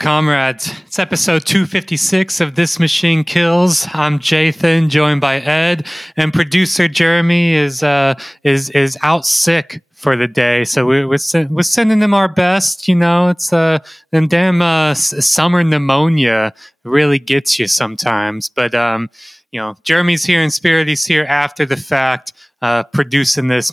Comrades. It's episode 256 of This Machine Kills. I'm Jathan, joined by Ed, and producer Jeremy is uh, is is out sick for the day. So we, we're, we're sending them our best. You know, it's uh, and damn uh, summer pneumonia really gets you sometimes. But um, you know, Jeremy's here in spirit. He's here after the fact uh, producing this,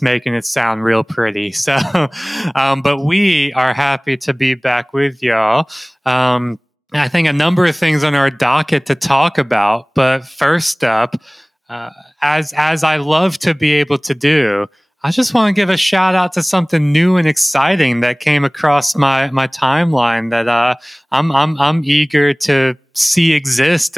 making it sound real pretty. So, um, but we are happy to be back with y'all. Um, I think a number of things on our docket to talk about. But first up, uh, as as I love to be able to do, I just want to give a shout out to something new and exciting that came across my my timeline that uh, I'm I'm I'm eager to see exist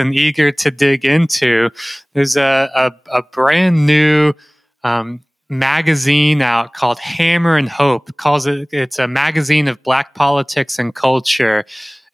and eager to dig into. There's a a, a brand new um, magazine out called Hammer and Hope. Calls it it's a magazine of black politics and culture,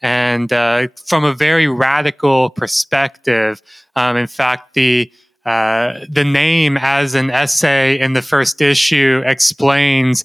and uh, from a very radical perspective. Um, in fact, the uh, the name, as an essay in the first issue explains,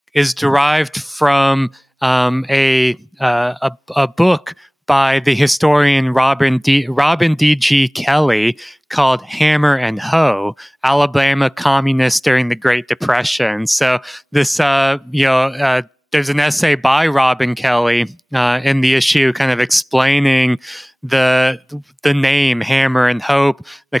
is derived from um, a, uh, a, a book by the historian Robin D. Robin D.G. Kelley called Hammer and Hoe, Alabama Communists During the Great Depression. So this, uh, you know, uh, there's an essay by Robin Kelley uh, in the issue kind of explaining the the name Hammer and Hope, the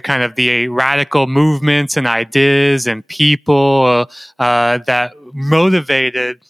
kind of the radical movements and ideas and people uh, that motivated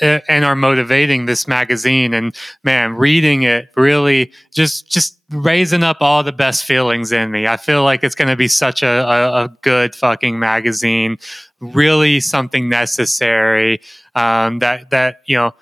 and are motivating this magazine. And man reading it really just just raising up all the best feelings in me. I feel like it's going to be such a, a, a, good fucking magazine. Really something necessary um, that that you know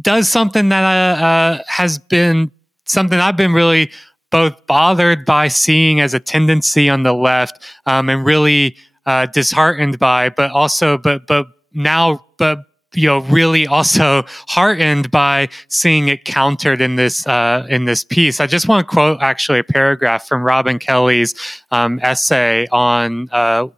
does something that uh, uh, has been something i've been really both bothered by seeing as a tendency on the left um, and really uh, disheartened by but also but but now but you know really also heartened by seeing it countered in this uh, in this piece. I just want to quote actually a paragraph from Robin Kelley's um, essay on uh,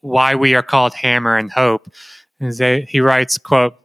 why we are called Hammer and Hope. He writes, "quote."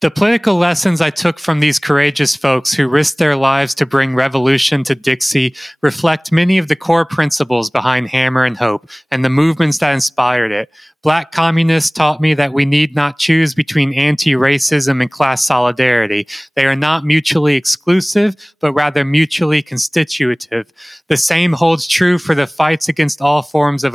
The political lessons I took from these courageous folks who risked their lives to bring revolution to Dixie reflect many of the core principles behind Hammer and Hope and the movements that inspired it, Black communists taught me that we need not choose between anti racism and class solidarity. They are not mutually exclusive, but rather mutually constitutive. The same holds true for the fights against all forms of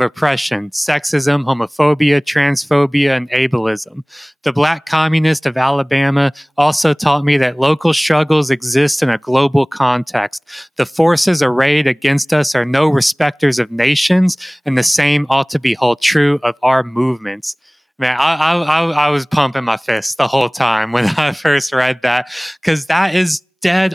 oppression sexism, homophobia, transphobia, and ableism. The Black communist of Alabama also taught me that local struggles exist in a global context. The forces arrayed against us are no respecters of nations, and the same ought to be held true of our movements. Man, I, I, I was pumping my fist the whole time when I first read that because that is dead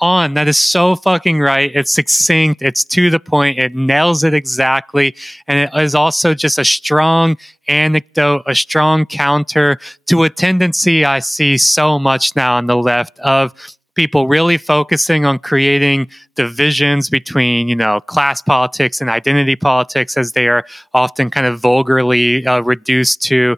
on. That is so fucking right. It's succinct. It's to the point. It nails it exactly. And it is also just a strong anecdote, a strong counter to a tendency I see so much now on the left of people really focusing on creating divisions between you know class politics and identity politics as they are often kind of vulgarly uh, reduced to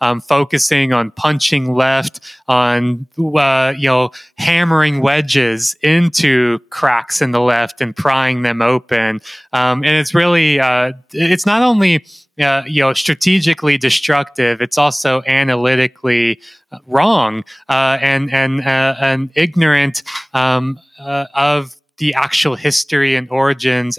um, focusing on punching left on uh, you know hammering wedges into cracks in the left and prying them open. Um, and it's really uh, it's not only uh, you know strategically destructive it's also analytically uh, wrong uh, and and uh, and ignorant um, uh, of the actual history and origins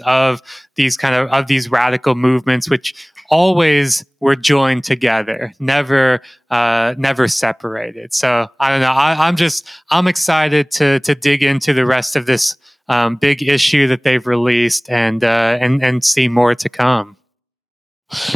of these kind of of these radical movements which always were joined together never uh, never separated. So i don't know I, am just i'm excited to to dig into the rest of this um, big issue that they've released and and and see more to come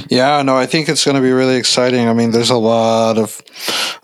yeah, no, I think it's going to be really exciting. I mean, there's a lot of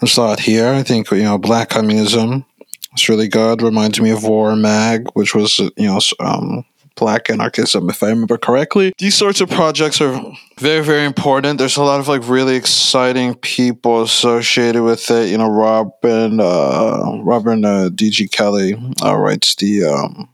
there's a lot here. I think you know, black communism. It's really good. Reminds me of War Mag, which was you know um, black anarchism, if I remember correctly. These sorts of projects are very, very important. There's a lot of like really exciting people associated with it. You know, Robin, uh, Robin uh, D.G. Kelley uh, writes the, um,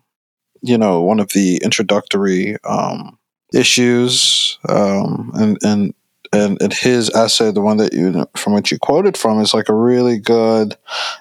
you know, one of the introductory um, issues um, and and and, and his essay, the one that you from which you quoted from, is like a really good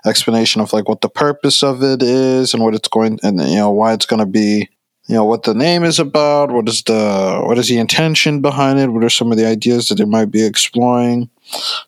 explanation of like what the purpose of it is and what it's going and you know why it's going to be you know what the name is about what is the what is the intention behind it what are some of the ideas that they might be exploring.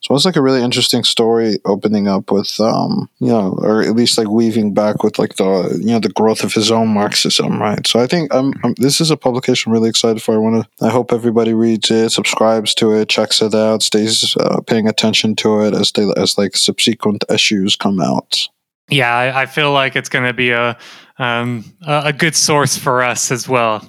So it's like a really interesting story opening up with um you know or at least like weaving back with like the you know the growth of his own marxism right? So i think I'm, I'm this is a publication I'm really excited for. I want to i hope everybody reads it subscribes to it checks it out stays uh, paying attention to it as they as like subsequent issues come out. Yeah, I, I feel like it's going to be a um, a good source for us as well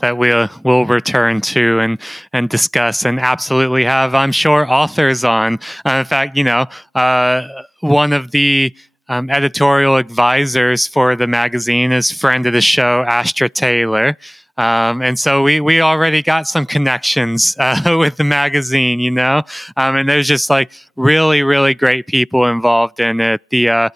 that we'll will return to and and discuss and absolutely have I'm sure authors on. Uh, in fact, you know, uh, one of the um, editorial advisors for the magazine is friend of the show, Astra Taylor. Um, and so we, we already got some connections uh, with the magazine, you know, um, and there's just like really, really great people involved in it. The, uh,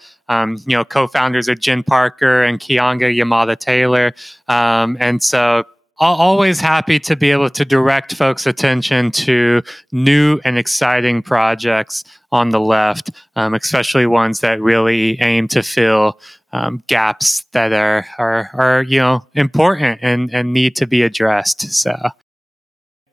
um, you know, co-founders are Jen Parker and Keeanga-Yamahtta Taylor. Um, and so always happy to be able to direct folks' attention to new and exciting projects on the left, um, especially ones that really aim to fill um, gaps that are, are are you know important and and need to be addressed. So,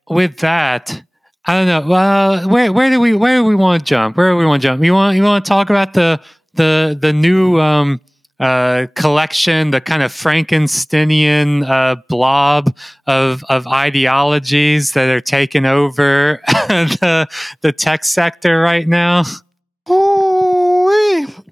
with that, I don't know. Well, where where do we where do we want to jump? Where do we want to jump? You want you want to talk about the the the new um, uh, collection, the kind of Frankensteinian uh, blob of of ideologies that are taking over the the tech sector right now.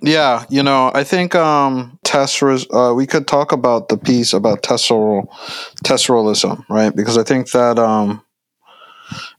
Yeah, you know, I think um, Tescreal. Uh, we could talk about the piece about Tescreal, Tescrealism, right? Because I think that um,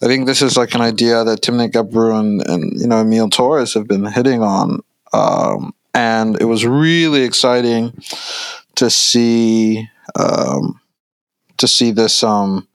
I think this is like an idea that Timnit Gebru and, and you know Émile Torres have been hitting on, um, and it was really exciting to see um, to see this um,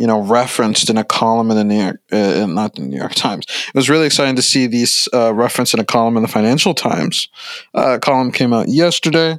you know, referenced in a column in the New York, uh, not the New York Times. It was really exciting to see these uh, referenced in a column in the Financial Times. Uh, column came out yesterday,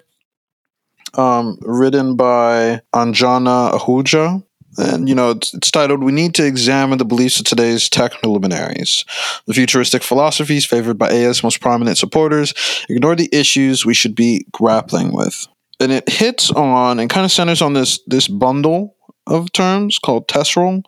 um, written by Anjana Ahuja. And, you know, it's, it's, titled, We Need to Examine the Beliefs of Today's Techno Luminaries. The futuristic philosophies favored by AI's most prominent supporters ignore the issues we should be grappling with. And it hits on and kind of centers on this this bundle of terms called Tescreal.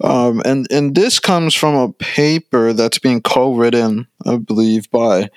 Um, and, and this comes from a paper that's being co-written, I believe, by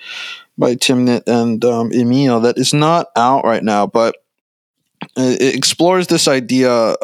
by Timnit and um, Émile that is not out right now, but it explores this idea uh,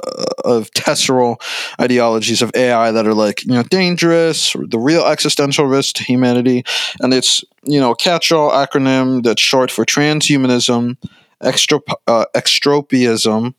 of Tescreal ideologies of AI that are like you know dangerous, the real existential risk to humanity, and it's you know catch-all acronym that's short for transhumanism, extra, uh, extropiaism,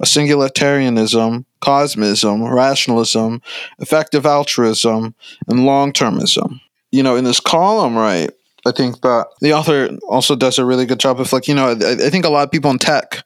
a singularitarianism, cosmism, rationalism, effective altruism, and long termism. You know, in this column, right, I think that the author also does a really good job of like, you know, I, I think a lot of people in tech,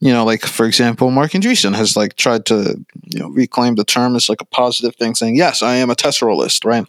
you know, like for example, Marc Andreessen has like tried to, you know, reclaim the term as like a positive thing, saying, "Yes, I am a Tescrealist," right?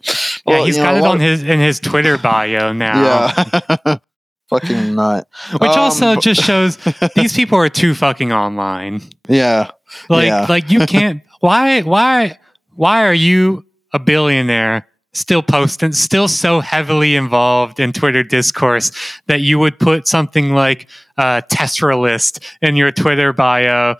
Yeah, he's got know, it on of, his in his Twitter bio now. Yeah. fucking nut. Which um, also just shows these people are too fucking online. Yeah. Like yeah. like you can't why why why are you a billionaire still posting, still so heavily involved in Twitter discourse that you would put something like uh, Tescrealist in your Twitter bio,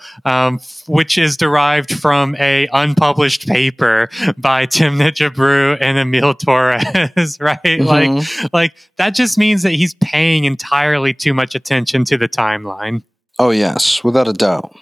um, which is derived from a unpublished paper by Timnit Gebru and Émile Torres, right? Mm-hmm. Like, like that just means that he's paying entirely too much attention to the timeline. Oh yes, without a doubt.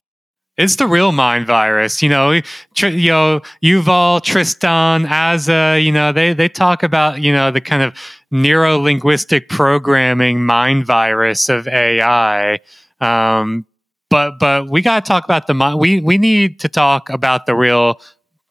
It's the real mind virus, you know. Tr- you know, Yuval, Tristan, Aza, you know, they they talk about you know the kind of neuro linguistic programming mind virus of AI. Um, but but we got to talk about the we we need to talk about the real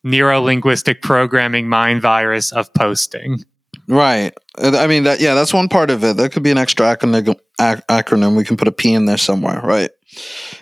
neuro linguistic programming mind virus of posting. Right. I mean that yeah, that's one part of it. That could be an extra acronym acronym. We can put a P in there somewhere, right?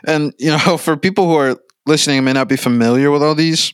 And you know, for people who are listening and may not be familiar with all these,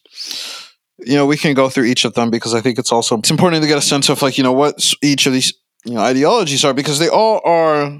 you know, we can go through each of them because I think it's also it's important to get a sense of like, you know, what each of these, you know, ideologies are because they all are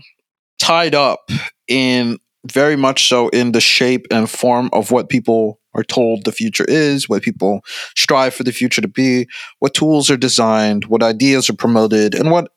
tied up in very much so in the shape and form of what people are told the future is, what people strive for the future to be, what tools are designed, what ideas are promoted, and what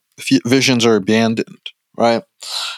visions are abandoned, right?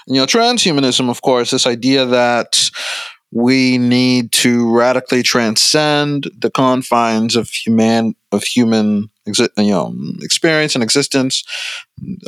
And, you know, transhumanism, of course, this idea that we need to radically transcend the confines of human of human exi- you know experience and existence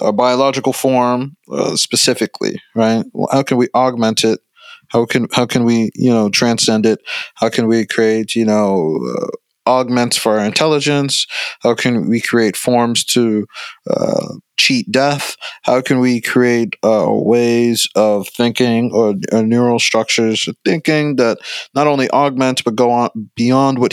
our biological form uh, specifically right? Well, how can we augment it? How can how can we you know transcend it? How can we create you know uh, augments for our intelligence? How can we create forms to uh, cheat death? How can we create uh, ways of thinking or, or, neural structures of thinking that not only augment but go on beyond what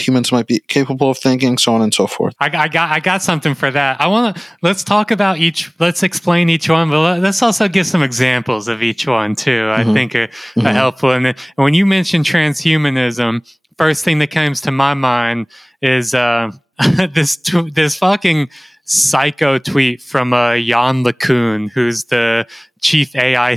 humans might be capable of thinking so on and so forth? I, I got i got something for that. I want to let's talk about each let's explain each one but let's also give some examples of each one too i mm-hmm. think are, mm-hmm. helpful. And when you mentioned transhumanism first thing that comes to my mind is uh, this t- this fucking psycho tweet from uh, Yann LeCun, who's the chief AI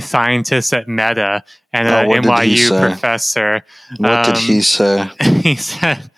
scientist at Meta and an oh, NYU professor. What um, did he say? he said,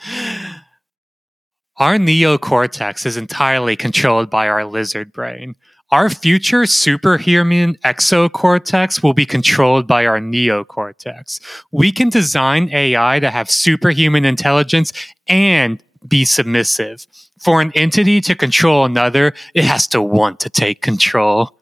Our neocortex is entirely controlled by our lizard brain. Our future superhuman exocortex will be controlled by our neocortex. We can design AI to have superhuman intelligence and be submissive. For an entity to control another, it has to want to take control.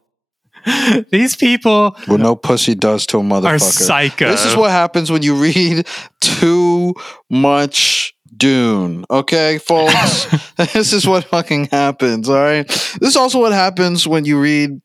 These people. Well, no pussy does to a motherfucker. Are psycho. This is what happens when you read too much Dune. Okay, folks? this is what fucking happens, all right? This is also what happens when you read.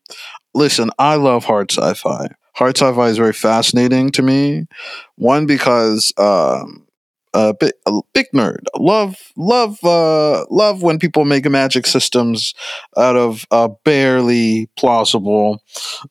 Listen, I love hard sci fi. Hard sci fi is very fascinating to me. One, because. Um, a big, a big nerd. Love, love, uh, love when people make magic systems out of uh, barely plausible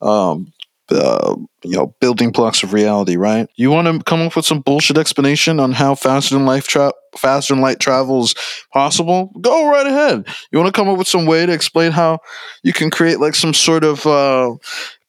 um, uh, you know building blocks of reality, right? You want to come up with some bullshit explanation on how faster than life tra- faster than light travel is possible? Go right ahead. You want to come up with some way to explain how you can create like some sort of uh,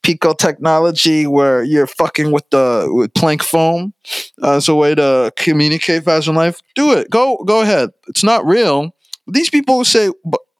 pico technology where you're fucking with the with Planck foam as a way to communicate faster than life? Do it. Go go ahead. It's not real. These people say,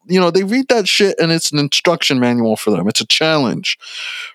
you know they read that shit and it's an instruction manual for them. It's a challenge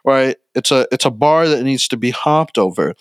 right? It's a it's a bar that needs to be hopped over.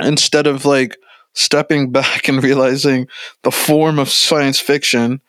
Instead of like stepping back and realizing the form of science fiction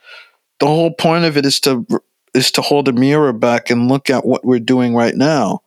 the whole point of it is to is to hold a mirror back and look at what we're doing right now.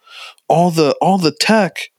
All the all the tech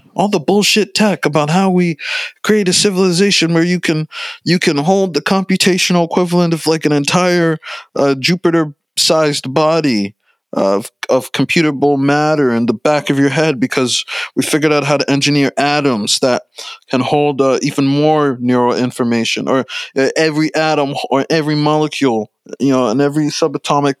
all the bullshit tech about how we create a civilization where you can you can hold the computational equivalent of like an entire uh, Jupiter sized body of of computable matter in the back of your head because we figured out how to engineer atoms that can hold uh, even more neural information or uh, every atom or every molecule you know and every subatomic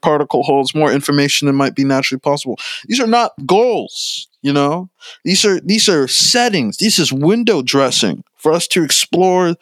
particle holds more information than might be naturally possible. These are not goals you know these are these are settings this is window dressing for us to explore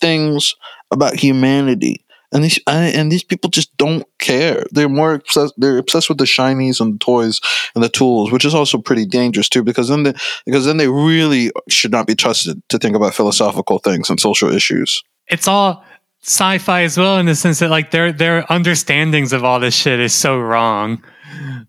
things about humanity and these and these people just don't care. They're more obsessed. They're obsessed with the shinies and the toys and the tools, which is also pretty dangerous too. Because then they, because then they really should not be trusted to think about philosophical things and social issues. It's all sci-fi as well in the sense that like their their understandings of all this shit is so wrong.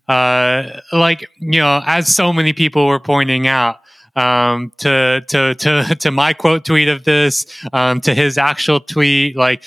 Uh, like you know, as so many people were pointing out, um, to to to to my quote tweet of this, um, to his actual tweet, like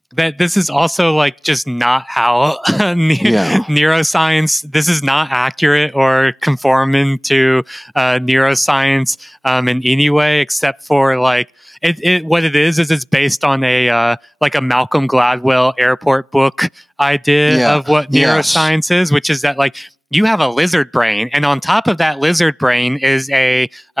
that this is also like just not how ne- yeah. neuroscience this is not accurate or conforming to uh, neuroscience um, in any way except for like it, it, what it is is it's based on a uh, like a Malcolm Gladwell airport book idea yeah. of what neuroscience yes. is, which is that like you have a lizard brain, and on top of that lizard brain is a uh,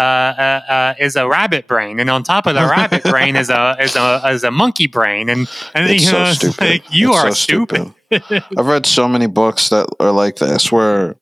uh, uh, is a rabbit brain, and on top of the rabbit brain is a is a is a monkey brain, and and it's you know, so stupid. Like, you it's are so stupid. stupid. I've read so many books that are like this, where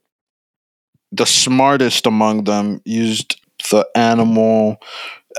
the smartest among them used the animal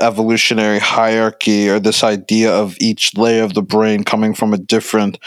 evolutionary hierarchy or this idea of each layer of the brain coming from a different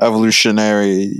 evolutionary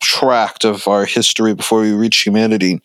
tract of our history before we reach humanity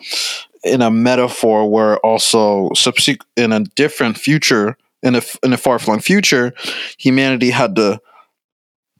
in a metaphor where also subsequent in a different future in a in a far flung future, humanity had to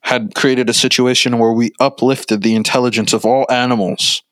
had created a situation where we uplifted the intelligence of all animals,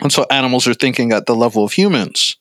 and so animals are thinking at the level of humans.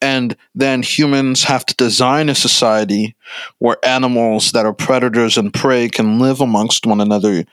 And then humans have to design a society where animals that are predators and prey can live amongst one another,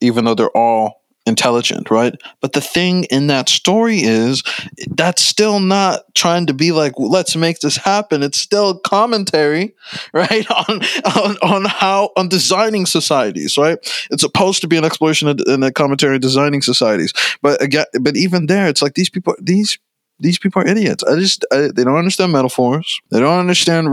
even though they're all intelligent, right? But the thing in that story is that's still not trying to be like, let's make this happen. It's still commentary, right? On on, on how on designing societies, right? It's supposed to be an exploration and a commentary on designing societies. But again, but even there, it's like these people these these people are idiots. I just I, they don't understand metaphors. They don't understand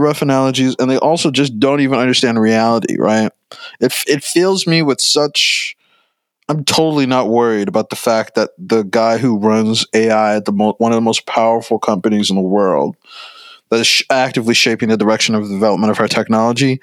rough analogies, and they also just don't even understand reality. Right? It it fills me with such. I'm totally not worried about the fact that the guy who runs AI at the mo- one of the most powerful companies in the world, that is sh- actively shaping the direction of the development of our technology,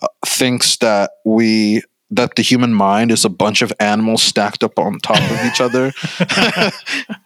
uh, thinks that we that the human mind is a bunch of animals stacked up on top of each other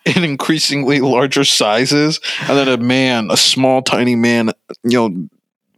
in increasingly larger sizes, and then a man, a small, tiny man, you know,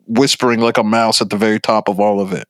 whispering like a mouse at the very top of all of it.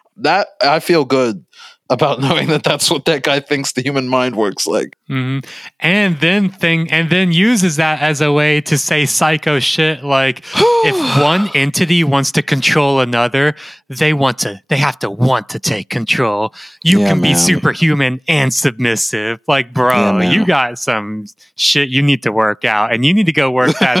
That I feel good about knowing that that's what that guy thinks the human mind works like. Mm-hmm. And then thing, and then uses that as a way to say psycho shit. Like if one entity wants to control another, they want to, they have to want to take control. You yeah, can man. be superhuman and submissive. Like, bro, yeah, you got some shit you need to work out, and you need to go work that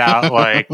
out, like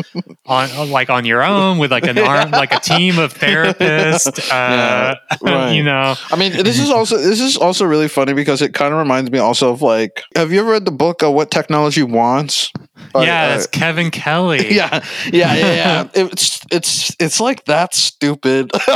on like on your own with like an arm, like a team of therapists. Uh, yeah, right. you know, I mean, this is also this is also really funny because it kind of reminds me also of like have you ever read the book of what technology wants yeah uh, it's kevin kelly yeah yeah yeah, yeah. it's it's it's like that stupid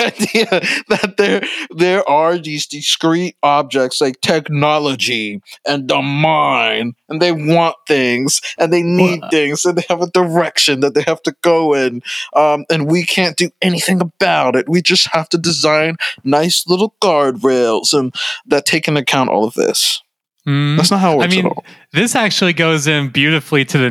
idea that there there are these discrete objects like technology and the mind and they want things and they need what? things and they have a direction that they have to go in um, and we can't do anything about it we just have to design nice little guardrails rails and that take into account all of this. Mm. That's not how it works I mean, This actually goes in beautifully to the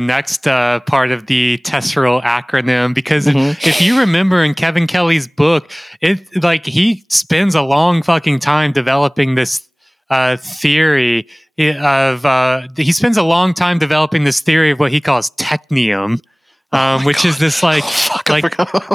next uh, part of the Tescreal acronym because mm-hmm. if, if, you remember in Kevin Kelly's book, it like he spends a long fucking time developing this uh, theory of uh, he spends a long time developing this theory of what he calls technium um, oh which God. is this like oh, like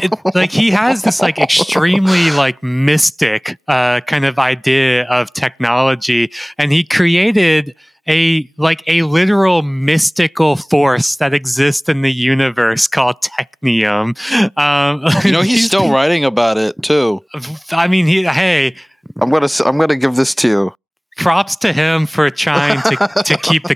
it, like he has this like extremely like mystic uh, kind of idea of technology, and he created a like a literal mystical force that exists in the universe called technium. Um, you know, he's, he's still writing about it too. I mean, he hey. I'm gonna I'm gonna give this to you props to him for trying to, to keep the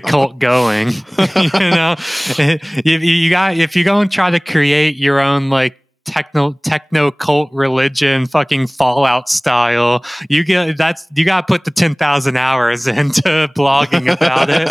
cult going. you know, if you got if you go and try to create your own like techno techno cult religion fucking fallout style you get that's you got to put the 10,000 hours into blogging about it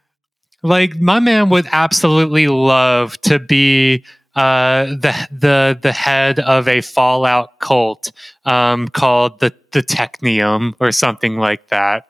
like my man would absolutely love to be uh, the the the head of a Fallout cult um, called the the Technium or something like that.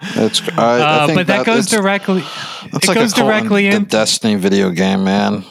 It's, I, uh, but that, that goes directly. It like goes directly in into Destiny video game, man.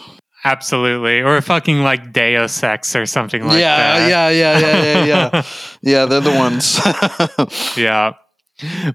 Absolutely, or fucking like Deus Ex or something like yeah, that. Yeah, yeah, yeah, yeah, yeah, yeah. They're the ones. yeah,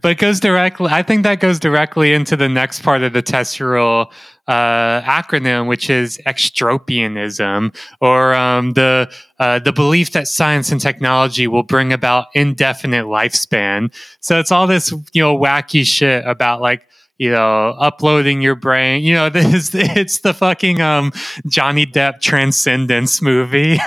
but it goes directly. I think that goes directly into the next part of the Tescreal uh, acronym, which is extropianism, or um, the uh, the belief that science and technology will bring about indefinite lifespan. So it's all this you know wacky shit about like you know, uploading your brain. You know, this it's the fucking um, Johnny Depp Transcendence movie.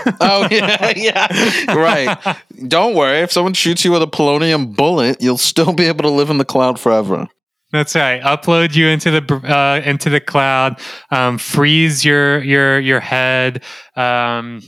oh yeah, yeah, right. Don't worry. If someone shoots you with a polonium bullet, you'll still be able to live in the cloud forever. That's right. Upload you into the uh, into the cloud. Um, freeze your your your head. Um,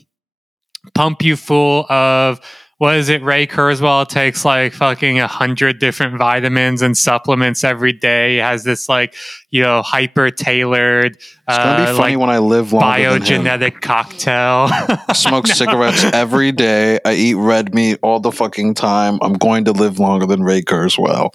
pump you full of what is it? Ray Kurzweil takes like fucking a hundred different vitamins and supplements every day. He has this like you know hyper tailored. It's gonna be uh, funny like when I live longer biogenetic cocktail. Smoke cigarettes every day. I eat red meat all the fucking time. I'm going to live longer than Ray Kurzweil.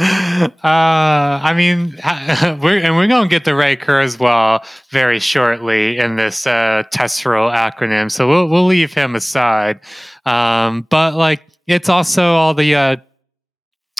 uh, I mean, we're and we're gonna get the Ray Kurzweil very shortly in this uh, acronym, so we'll we'll leave him aside. Um, but like, it's also all the uh,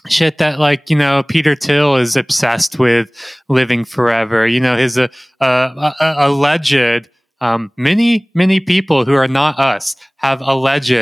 shit that like you know Peter Thiel is obsessed with living forever. You know, his uh, uh, uh, alleged. Um, many many people who are not us have alleged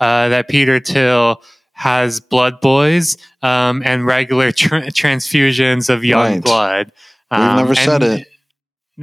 uh, that Peter Thiel has blood boys um, and regular tra- transfusions of young Right. blood. We've Um, never said it.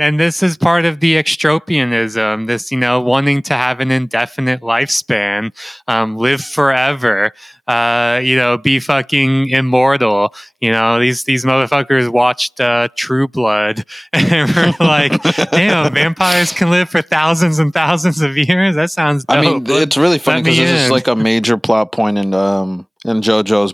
And this is part of the extropianism, this, you know, wanting to have an indefinite lifespan, um, live forever, uh, you know, be fucking immortal. You know, these, these motherfuckers watched, uh, True Blood and were like, damn, vampires can live for thousands and thousands of years. That sounds dope. I mean, it's really funny because this is like a major plot point in um in JoJo's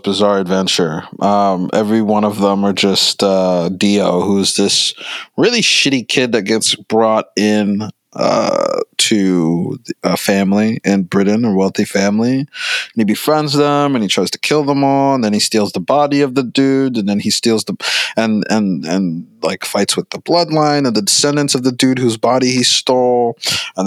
Bizarre Adventure. Um, every one of them are just uh, Dio, who's this really shitty kid that gets brought in uh, to a family in Britain, a wealthy family, and he befriends them, and he tries to kill them all, and then he steals the body of the dude, and then he steals the and and and like fights with the bloodline and the descendants of the dude whose body he stole. And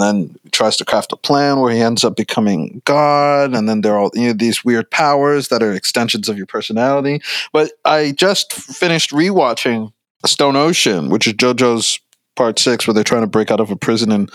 then tries to craft a plan where he ends up becoming God, and then there are all you know, these weird powers that are extensions of your personality. But I just finished rewatching Stone Ocean, which is JoJo's part six, where they're trying to break out of a prison in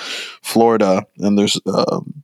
Florida, and there's. Um,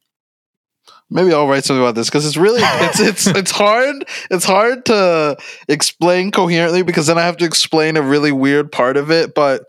Maybe I'll write something about this because it's really it's it's it's hard it's hard to explain coherently because then I have to explain a really weird part of it. But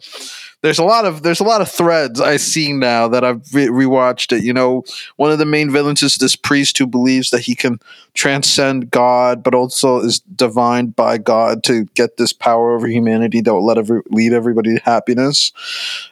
there's a lot of there's a lot of threads I see now that I've re- rewatched it. You know, one of the main villains is this priest who believes that he can transcend God, but also is divined by God to get this power over humanity that will let every lead everybody to happiness.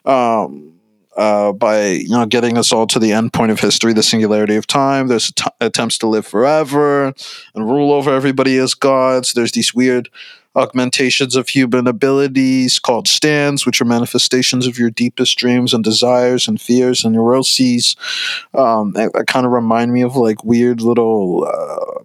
Um, uh, by you know getting us all to the end point of history, the singularity of time. There's att- attempts to live forever and rule over everybody as gods. There's these weird augmentations of human abilities called stands, which are manifestations of your deepest dreams and desires and fears and neuroses. Um, that, that kind of remind me of like weird little. Uh,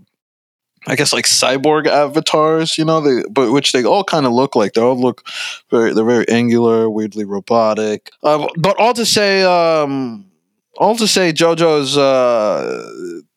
I guess like cyborg avatars, you know, they but which they all kind of look like. They all look very they're very angular, weirdly robotic. Uh, but all to say, um, all to say, JoJo's uh,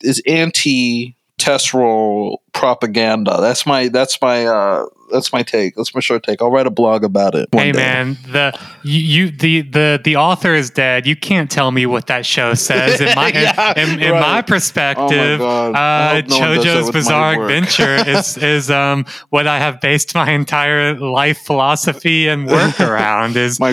is anti Tescreal propaganda. That's my that's my uh, that's my take. That's my short take. I'll write a blog about it. Hey day. man, the you, you the the the author is dead. You can't tell me what that show says. In my Yeah, in, in right. my Oh perspective, my uh, no one does that JoJo's Bizarre. Adventure is is um what I have based my entire life philosophy and work around. Is My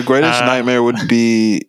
greatest Uh, nightmare would be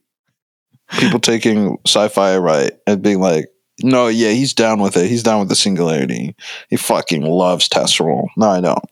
people taking sci-fi right and being like, "No, yeah, he's down with it. He's down with the singularity. He fucking loves Tescreal." No, I don't.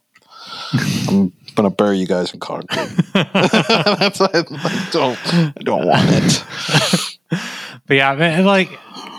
I'm gonna bury you guys in concrete. That's I don't. I don't want it. but yeah, man, like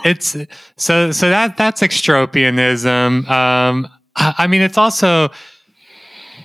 it's so so that that's extropianism. Um, I I mean, it's also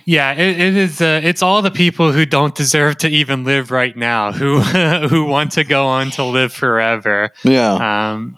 yeah, it, it is. Uh, it's all the people who don't deserve to even live right now, who who want to go on to live forever. Yeah, Um,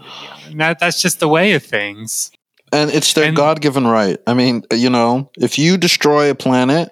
that that's just the way of things. And it's their and- God-given right. I mean, you know, if you destroy a planet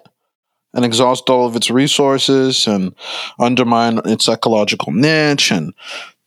and exhaust all of its resources and undermine its ecological niche and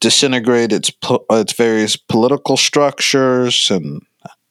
disintegrate its po- its various political structures and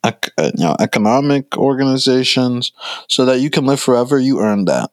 ec- uh, you know economic organizations so that you can live forever you earned that.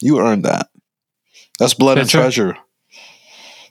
You earned that. That's blood and treasure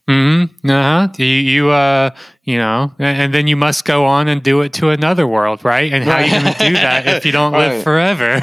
hmm Uh-huh. You, you, uh, you know, and, and then you must go on and do it to another world, right? And how are you going to do that if you don't live forever?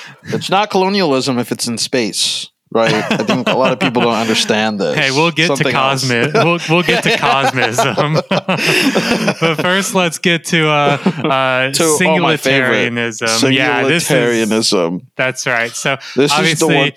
it's not colonialism if it's in space right i think a lot of people don't understand this Hey, we'll get Something to else. cosmi- we'll, we'll get to cosmism. but first, let's get to uh, uh, To- favorite. singularitarianism. yeah, this is that's right. So This is the obviously, one.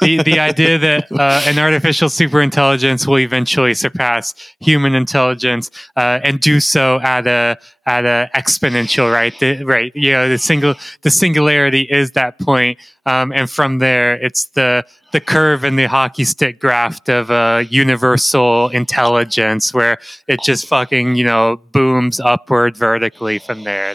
The, the idea that uh, an artificial superintelligence will eventually surpass human intelligence uh, and do so at a at a exponential right? The, right you know the single the singularity is that point um, and from there it's the the curve and the hockey stick graft of a universal intelligence where it just fucking you know booms upward vertically from there.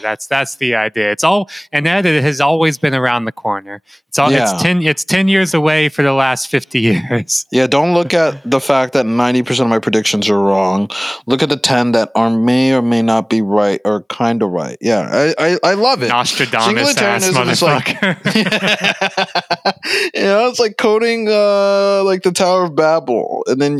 That's that's the idea. It's all and that it has always been around the corner. It's all Yeah. it's 10 it's 10 years away for the last 50 years. Yeah, don't look at the fact that 90% of my predictions are wrong. Look at the 10 that are may or may not be right or kind of right. Yeah, I, I, I love it. Nostradamus ass like- motherfucker. you know, it's like coding uh, like the Tower of Babel. And then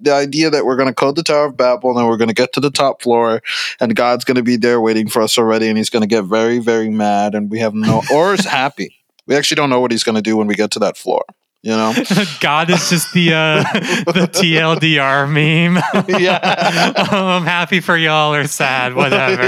the idea that we're going to code the Tower of Babel and then we're going to get to the top floor and God's going to be there waiting for us already and he's going to get very, very mad and we have no, or is happy. We actually don't know what he's going to do when we get to that floor. You know? God is just the uh, the TLDR meme. Yeah. I'm happy for y'all or sad, whatever.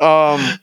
um,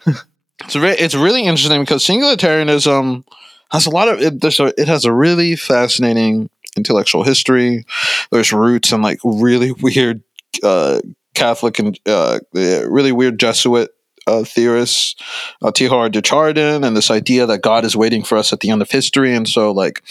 it's very, it's really interesting because singularitarianism has a lot of it. There's a, it has a really fascinating intellectual history. There's roots in like really weird uh, Catholic and uh, really weird Jesuit. Uh, theorists, uh, de Chardin, and this idea that God is waiting for us at the end of history, and so like,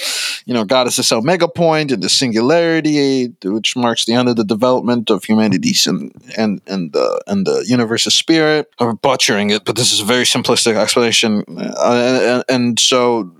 you know, God is this omega point and the singularity, which marks the end of the development of humanity's and and and the and the universe's spirit. I'm butchering it, but this is a very simplistic explanation, uh, and, and so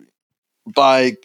by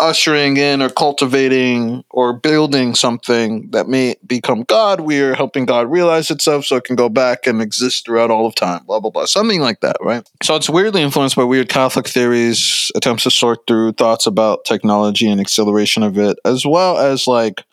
ushering in or cultivating or building something that may become God, we are helping God realize itself so it can go back and exist throughout all of time, blah, blah, blah. Something like that, right? So it's weirdly influenced by weird Catholic theories, attempts to sort through thoughts about technology and acceleration of it, as well as like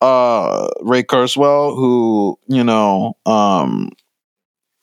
uh Ray Kurzweil, who, you know, um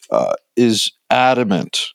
uh, is adamant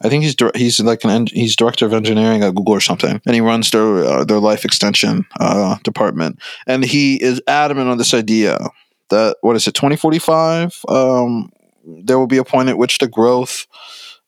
I think he's he's like an he's director of engineering at Google or something, and he runs their uh, their life extension uh, department. And he is adamant on this idea that what is it, twenty forty five? Um, there will be a point at which the growth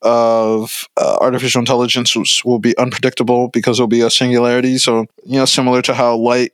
of uh, artificial intelligence will, be unpredictable because will be a singularity. So you know, similar to how light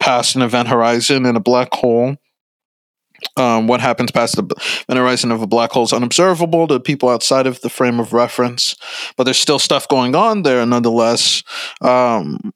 past an event horizon in a black hole um, what happens past the event horizon of a black hole is unobservable to people outside of the frame of reference, but there's still stuff going on there nonetheless. Um,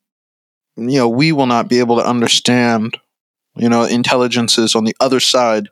you know, we will not be able to understand, you know, intelligences on the other side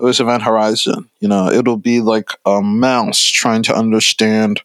of this event horizon. You know, it'll be like a mouse trying to understand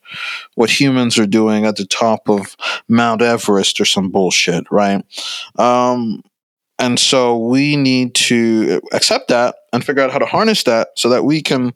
what humans are doing at the top of Mount Everest or some bullshit, right? Um, and so we need to accept that and figure out how to harness that so that we can,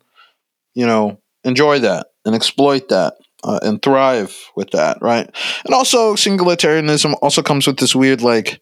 you know, enjoy that and exploit that uh, and thrive with that, right? And also, singularitarianism also comes with this weird, like,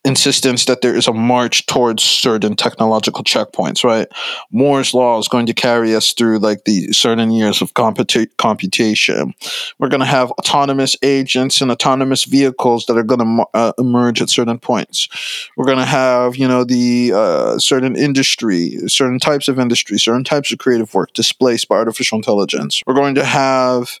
insistence that there is a march towards certain technological checkpoints, right? Moore's law is going to carry us through like the certain years of computa- computation. We're going to have autonomous agents and autonomous vehicles that are going to uh, emerge at certain points. We're going to have, you know, the uh, certain industry, certain types of industry, certain types of creative work displaced by artificial intelligence. We're going to have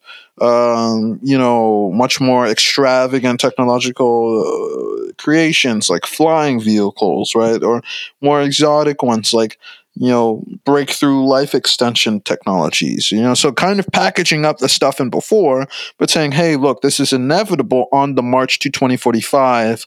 um, you know, much more extravagant technological uh, creations like flying vehicles, right? Or more exotic ones like, you know, breakthrough life extension technologies, you know, so kind of packaging up the stuff in before, but saying, hey, look, this is inevitable on the march to 2045,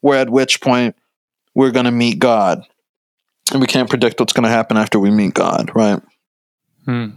where at which point we're going to meet God. And we can't predict what's going to happen after we meet God, right? Hmm.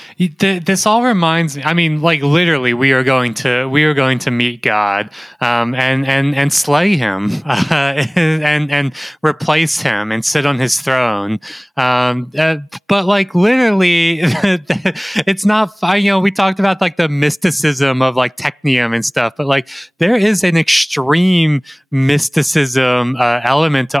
Th- This all reminds me. I mean, like literally, we are going to we are going to meet God, um, and and and slay him, uh, and and replace him, and sit on his throne. Um, uh, but like literally, it's not. You know, we talked about like the mysticism of like technium and stuff, but like there is an extreme mysticism uh, element to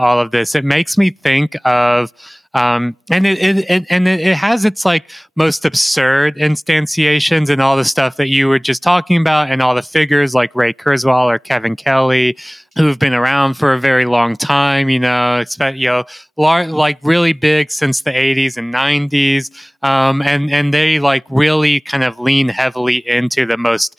all of this. It makes me think of um, and it, it, it and it, has its like most absurd instantiations and all the stuff that you were just talking about, and all the figures like Ray Kurzweil or Kevin Kelly, who've been around for a very long time. You know, expect you know, lar- like really big since the '80s and '90s, um, and and they like really kind of lean heavily into the most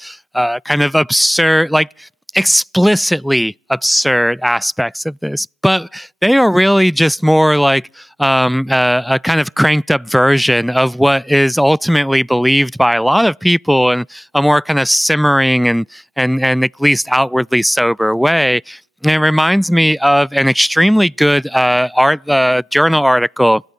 uh, kind of absurd, like explicitly absurd aspects of this, but they are really just more like um, a, a, kind of cranked up version of what is ultimately believed by a lot of people in a more kind of simmering and and and at least outwardly sober way. And it reminds me of an extremely good uh, art uh, journal article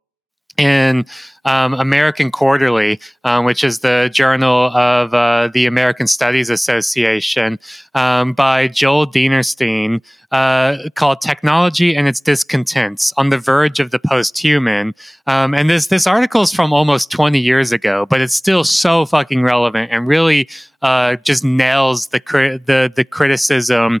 in um, American Quarterly, um, which is the journal of uh, the American Studies Association, um, by Joel Dinerstein, uh, called "Technology and Its Discontents: On the Verge of the Posthuman." Um, and this this article is from almost 20 years ago, but it's still so fucking relevant and really uh, just nails the the the criticism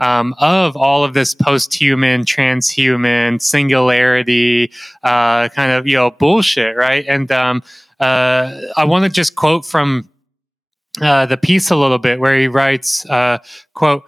um, of all of this post-human, transhuman, singularity, uh, kind of you know bullshit, right? And um, uh, I want to just quote from uh, the piece a little bit where he writes, uh, "quote."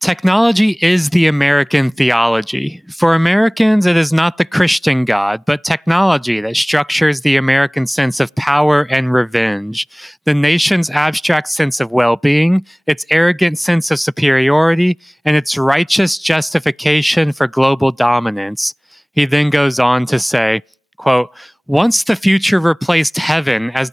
Technology is the American theology. For Americans, it is not the Christian God, but technology that structures the American sense of power and revenge, the nation's abstract sense of well being, its arrogant sense of superiority, and its righteous justification for global dominance. He then goes on to say, quote, once the future replaced heaven as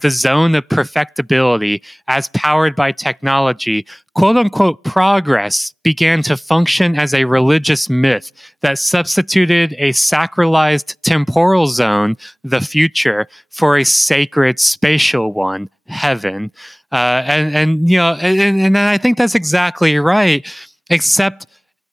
the zone of perfectibility, as powered by technology, quote unquote progress began to function as a religious myth that substituted a sacralized temporal zone, the future, for a sacred spatial one, heaven. Uh, and, and, you know, and, and I think that's exactly right, except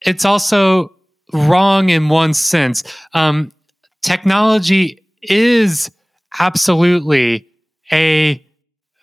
it's also wrong in one sense. Um, technology is absolutely a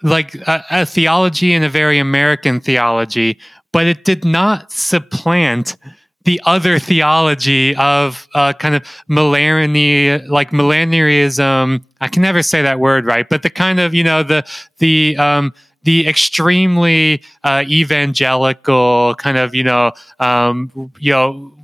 like a, a, theology and a very American theology, but it did not supplant the other theology of uh, kind of millennial, like millenarianism. I can never say that word right, but the kind of you know the the um, the extremely uh, evangelical kind of you know um, you know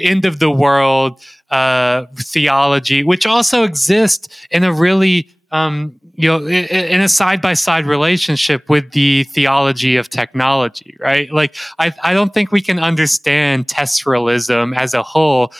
end of the world uh, theology, which also exists in a really um, you know in a side by side relationship with the theology of technology, right? Like I I don't think we can understand Tescrealism as a whole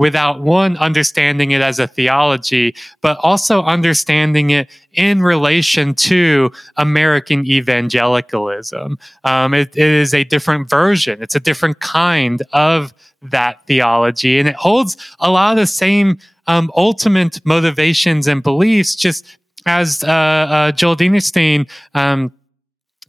without one understanding it as a theology, but also understanding it in relation to American evangelicalism. Um, it, it is a different version, it's a different kind of that theology, and it holds a lot of the same um, ultimate motivations and beliefs, just as uh, uh, Joel Dinerstein. Um,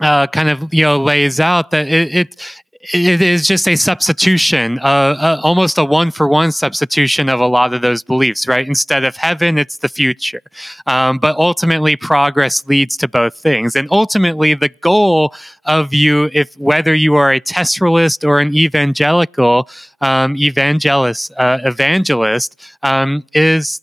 uh, kind of you know lays out that it, it it is just a substitution, uh, uh, almost a one for one substitution of a lot of those beliefs, right? Instead of heaven, it's the future. Um, but ultimately, progress leads to both things. And ultimately, the goal of you, if whether you are a Tescrealist or an evangelical, um, evangelist, uh, evangelist, um, is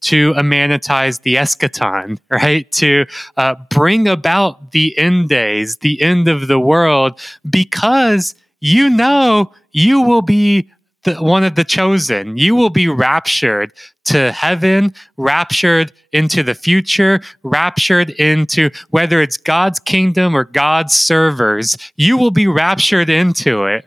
to immanentize the eschaton, right? To uh, bring about the end days, the end of the world, because you know you will be the, one of the chosen. You will be raptured to heaven, raptured into the future, raptured into whether it's God's kingdom or God's servers. You will be raptured into it,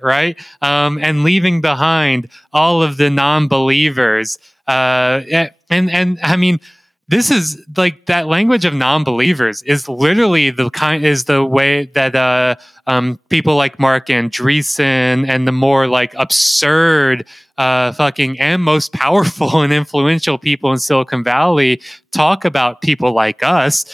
right? Um, and leaving behind all of the non believers. Uh, and and I mean this is like that language of non-believers is literally the kind is the way that uh, um, people like Marc Andreessen and the more like absurd uh, fucking and most powerful and influential people in Silicon Valley talk about people like us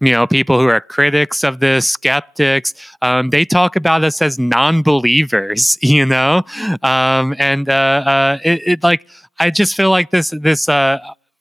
you know people who are critics of this skeptics um, they talk about us as non-believers you know? Um, and uh, uh, it, it, like i just feel like this this uh,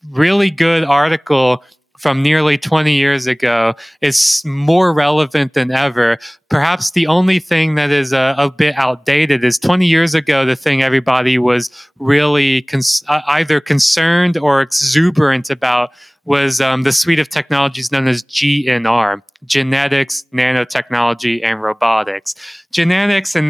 really good article from nearly 20 years ago is more relevant than ever. Perhaps the only thing that is a, a bit outdated is 20 years ago, the thing everybody was really cons- uh, either concerned or exuberant about was um, the suite of technologies known as GNR genetics, nanotechnology, and robotics. Genetics and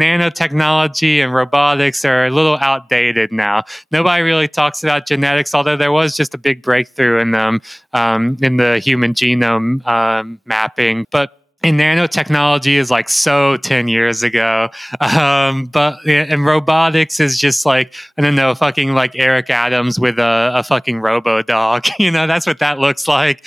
nanotechnology and robotics are a little outdated now. Nobody really talks about genetics, although there was just a big breakthrough in them um, in the human genome um, mapping. But and nanotechnology is like so 10 years ago. Um, but and robotics is just like i don't know fucking like eric adams with a, a fucking robo dog you know that's what that looks like.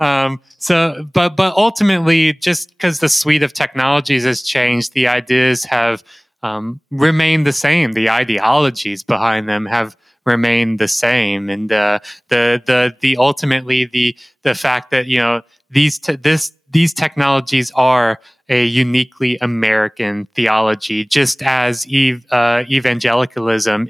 Um, so but but ultimately just because the suite of technologies has changed the ideas have um, remained the same. The ideologies behind them have remained the same. And uh, the the the ultimately the the fact that you know these t- this these technologies are a uniquely American theology, just as ev- uh, evangelicalism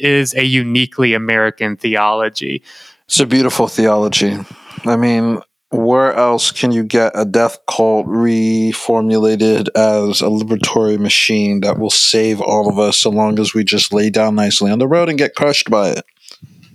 is a uniquely American theology. It's a beautiful theology. I mean, where else can you get a death cult reformulated as a liberatory machine that will save all of us so long as we just lay down nicely on the road and get crushed by it?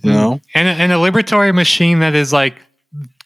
You hmm. know? And, and a liberatory machine that is like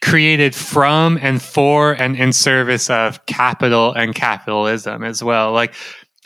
created from and for and in service of capital and capitalism as well. Like,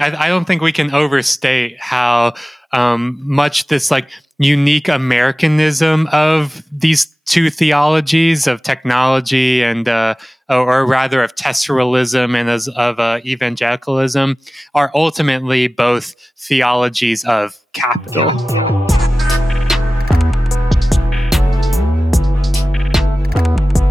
I, I don't think we can overstate how um, much this like unique Americanism of these two theologies of technology and uh, or rather of Tescrealism and as, of uh, evangelicalism are ultimately both theologies of capital.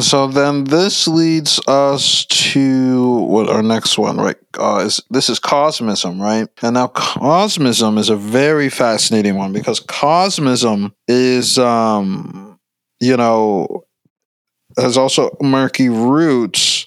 And so then this leads us to what our next one, right? Uh, is this is cosmism, right? And now cosmism is a very fascinating one because cosmism is, um, you know, has also murky roots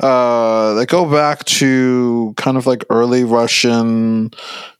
uh, that go back to kind of like early Russian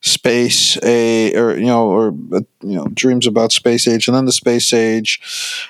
space a or you know or uh, you know dreams about space age and then the space age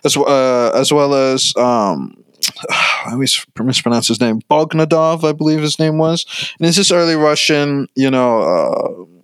as uh, as well as um I always mispronounce his name Bogdanov I believe his name was. And this early Russian you know uh,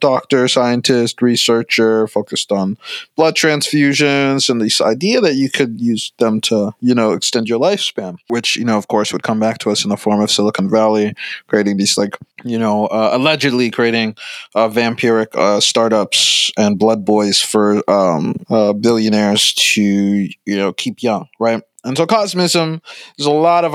doctor, scientist, researcher focused on blood transfusions and this idea that you could use them to, you know, extend your lifespan, which, you know, of course, would come back to us in the form of Silicon Valley, creating these, like, you know, uh, allegedly creating uh, vampiric uh, startups and blood boys for um, uh, billionaires to, you know, keep young, right? And so cosmism, there's a lot of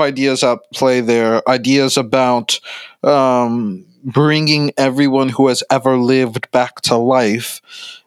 ideas at play there. Ideas about um, bringing everyone who has ever lived back to life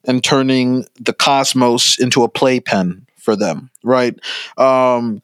and turning the cosmos into a playpen for them, right? Um,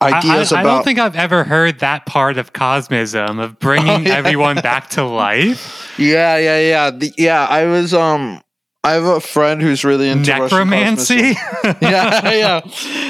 ideas I, I, about. I don't think I've ever heard that part of cosmism of bringing oh, yeah. everyone back to life. Yeah, yeah, yeah, the, yeah. I was um. I have a friend who's really into necromancy. yeah, yeah,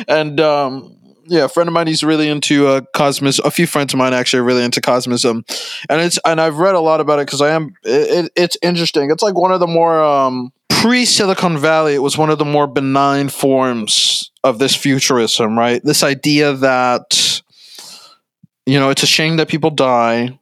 and um, yeah, a friend of mine he's really into uh, cosmos. A few friends of mine actually are really into cosmism, and it's and I've read a lot about it because I am. It, it, it's interesting. It's like one of the more um, pre Silicon Valley. It was one of the more benign forms of this futurism, right? This idea that you know it's a shame that people die,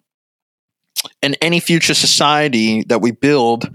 and any future society that we build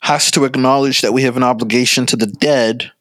has to acknowledge that we have an obligation to the dead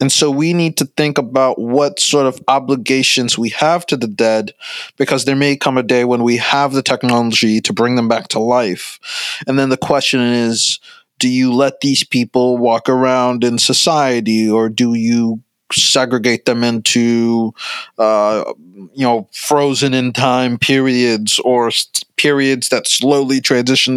and so we need to think about what sort of obligations we have to the dead because there may come a day when we have the technology to bring them back to life. And then the question is do you let these people walk around in society or do you segregate them into uh, you know frozen in time periods or periods that slowly transition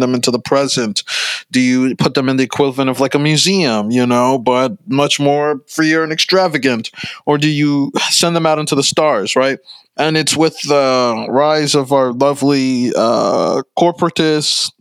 them into the present. Do you put them in the equivalent of like a museum you know but much more freer and extravagant? Or do you send them out into the stars right? And it's with the rise of our lovely uh, corporatists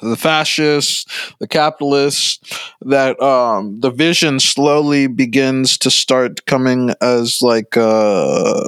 the fascists, the capitalists, that um, the vision slowly begins to start coming as like uh,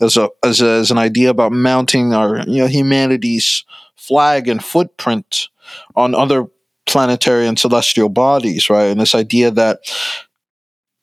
as a as, a, as an idea about mounting our you know humanity's flag and footprint on other planetary and celestial bodies, right? And this idea that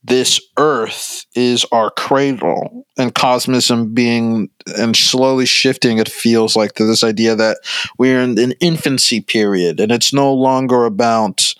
this earth is our cradle and cosmism being and slowly shifting it feels like to this idea that we're in an infancy period and it's no longer about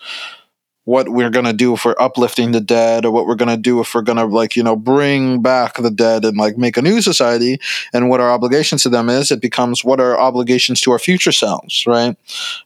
what we're going to do if we're uplifting the dead or what we're going to do if we're going to like you know bring back the dead and like make a new society. And what our obligations to them is it becomes what are obligations to our future selves right?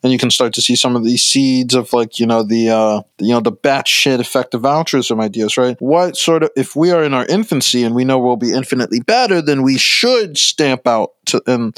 And you can start to see some of these seeds of like you know the uh you know the batshit effective altruism ideas right? What sort of if we are in our infancy and we know we'll be infinitely better then we should stamp out to, and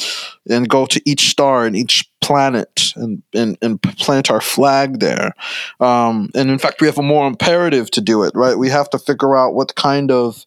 and go to each star and each planet and, and, and plant our flag there. Um, and in fact, we have a more imperative to do it, right? We have to figure out what kind of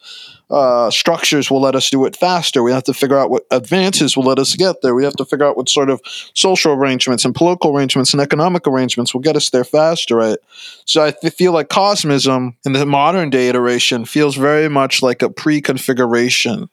uh, structures will let us do it faster. We have to figure out what advances will let us get there. We have to figure out what sort of social arrangements and political arrangements and economic arrangements will get us there faster, right? So I th- feel like cosmism in the modern day iteration feels very much like a pre configuration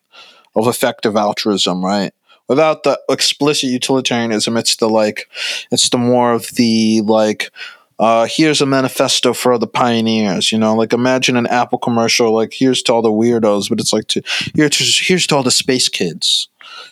of effective altruism, right? Without the explicit utilitarianism it's the like it's the more of the like uh, here's a manifesto for the pioneers. You know, like imagine an Apple commercial. Like here's to all the weirdos, but it's like to here's to, here's to all the space kids.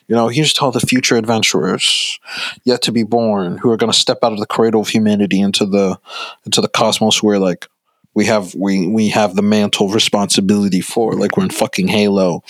You know, here's to all the future adventurers yet to be born who are going to step out of the cradle of humanity into the into the cosmos where like we have we we have the mantle of responsibility for. Like we're in fucking Halo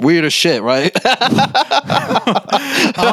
weird as shit, right? all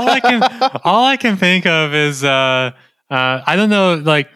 I can all I can think of is uh, uh, I don't know, like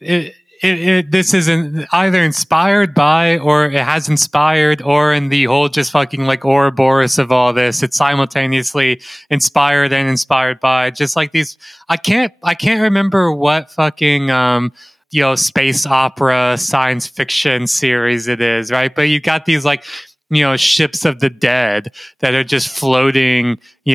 it, it, it, this is not either inspired by or it has inspired or in the whole just fucking like Ouroboros of all this, it's simultaneously inspired and inspired by just like these. I can't I can't remember what fucking um you know space opera science fiction series it is, right? But you got these like you know ships of the dead that are just floating you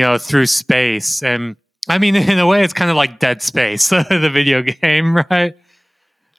know through space. And i mean in a way it's kind of like dead space the video game right?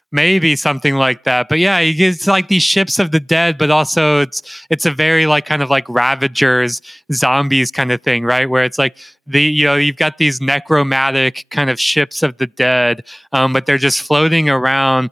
Maybe something like that. But yeah it's like these ships of the dead but also it's it's a very like kind of like ravagers zombies kind of thing right? Where it's like the you know you've got these necromantic kind of ships of the dead um, but they're just floating around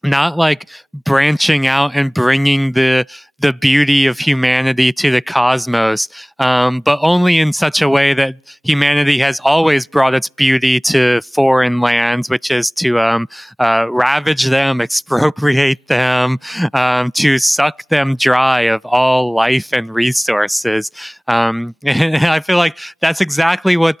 not like branching out and bringing the the beauty of humanity to the cosmos, um, but only in such a way that humanity has always brought its beauty to foreign lands, which is to um, uh, ravage them, expropriate them, um, to suck them dry of all life and resources. Um, and I feel like that's exactly what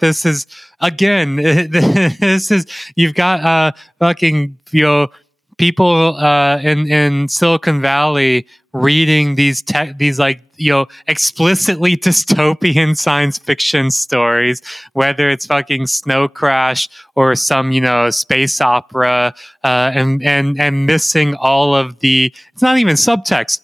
this is. Again, this is you've got uh, fucking you know people uh, in in Silicon Valley reading these tech these like you know explicitly dystopian science fiction stories, whether it's fucking Snow Crash or some you know space opera, uh, and and and missing all of the it's not even subtext,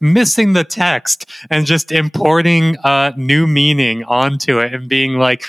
missing the text and just importing uh, new meaning onto it and being like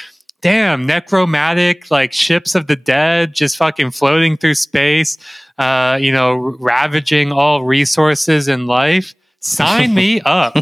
damn, necromantic, like ships of the dead just fucking floating through space, uh, you know, ravaging all resources in life. Sign me up.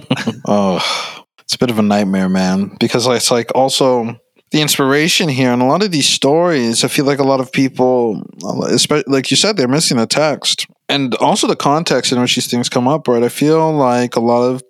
oh, it's a bit of a nightmare, man, because it's like also the inspiration here and a lot of these stories i feel like a lot of people especially like you said they're missing the text and also the context in which these things come up right i feel like a lot of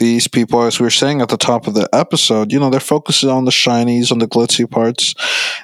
these people, as we were saying at the top of the episode, you know, they're focusing on the shinies, on the glitzy parts,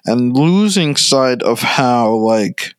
and losing sight of how, like,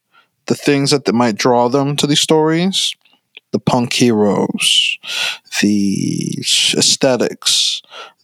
the things that, that might draw them to these stories the punk heroes, the aesthetics,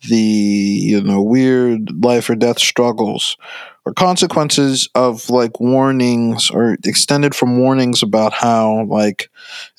the, you know, weird life or death struggles or consequences of like warnings or extended from warnings about how like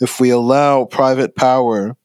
if we allow private power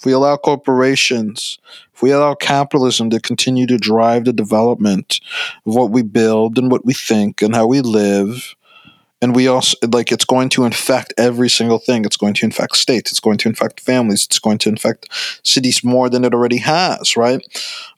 if we allow corporations, if we allow capitalism to continue to drive the development of what we build and what we think and how we live, and we also like it's going to infect every single thing. It's going to infect states. It's going to infect families. It's going to infect cities more than it already has, right?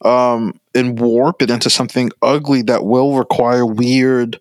Um, and warp it into something ugly that will require weird,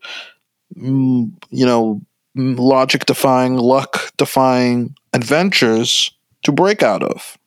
mm, you know, logic defying, luck defying adventures to break out of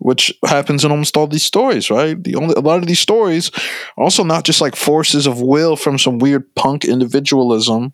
which happens in almost all these stories, right? The only a lot of these stories also not just like forces of will from some weird punk individualism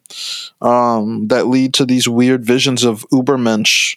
um, that lead to these weird visions of Ubermensch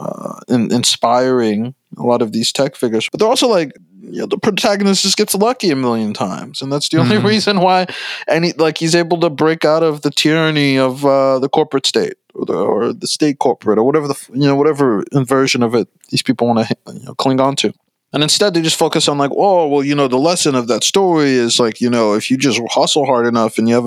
uh, in, inspiring a lot of these tech figures, but they're also like you know, the protagonist just gets lucky a million times, and that's the only mm-hmm. reason why any like he's able to break out of the tyranny of uh, the corporate state or the, state corporate or whatever the you know whatever version of it these people want to you know, cling on to. And instead, they just focus on like, oh, well, you know, the lesson of that story is like, you know, if you just hustle hard enough and you have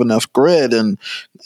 enough grit and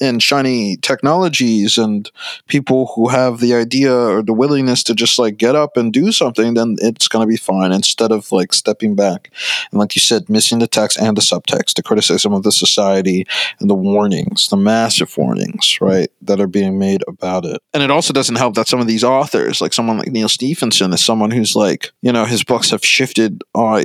and shiny technologies and people who have the idea or the willingness to just like get up and do something, then it's to be fine instead of like stepping back. And like you said, missing the text and the subtext, the criticism of the society and the warnings, the massive warnings, right, that are being made about it. And it also doesn't help that some of these authors, like someone like Neal Stephenson, is someone who's like, you know, his books have shifted. Oh,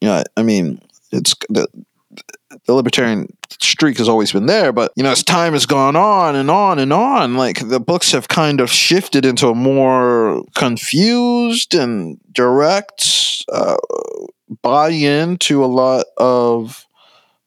yeah, I mean, it's the, the libertarian streak has always been there, but you know, as time has gone on and on and on, like the books have kind of shifted into a more confused and direct uh, buy into a lot of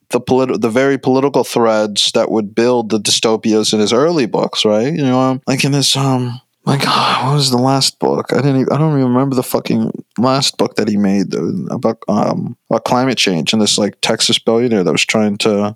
the politi- the very political threads that would build the dystopias in his early books, right? You know, um, like in this um my God, what was the last book? I didn't. Even, I don't even remember the fucking last book that he made about um about climate change and this like Texas billionaire that was trying to. Uh,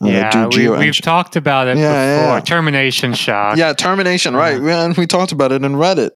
yeah, we, have talked about it yeah, before. Yeah. Termination shock. Yeah, termination. Right. Yeah. And we talked about it in Reddit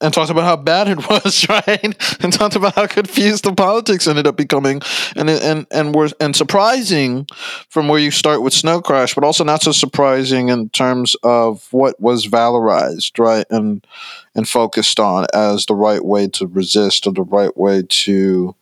and talked about how bad it was, right? And talked about how confused the politics ended up becoming, and and and were and surprising from where you start with Snow Crash, but also not so surprising in terms of what was valorized, right, and and focused on as the right way to resist or the right way to.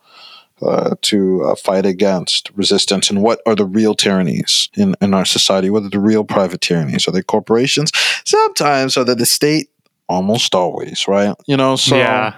Uh, to uh, fight against resistance and what are the real tyrannies in, in our society what are the real private tyrannies are they corporations sometimes are they the state almost always, right? You know, so yeah.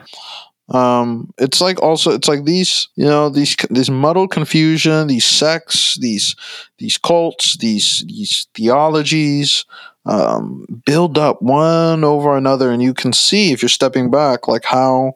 um it's like also it's like these, you know, these this muddled confusion, these sects, these these cults, these these theologies um build up one over another and you can see if you're stepping back like how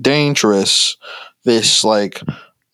dangerous this like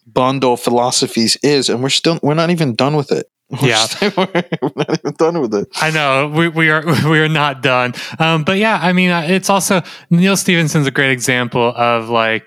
bundle of philosophies is and we're still we're not even done with it yeah, we're not even done with it. I know we, we are we are not done. Um, but yeah, I mean, uh, it's also Neal Stephenson's a great example of like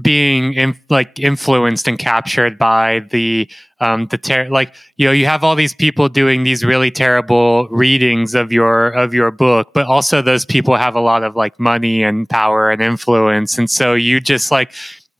being in, like influenced and captured by the um the ter- like you know you have all these people doing these really terrible readings of your of your book but also those people have a lot of like money and power and influence and so you just like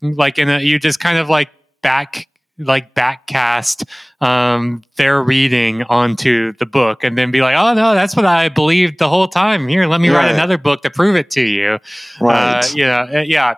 like in a you just kind of like back like backcast um, their reading onto the book and then be like, oh no, that's what I believed the whole time. Here, let me right. write another book to prove it to you. Right. Uh, you know, uh, yeah.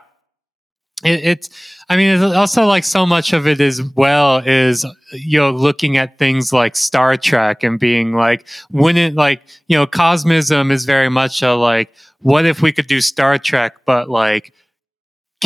It, it's. I mean, it's also like so much of it as well is you know looking at things like Star Trek and being like, it like you know, cosmism is very much a like, what if we could do Star Trek, but like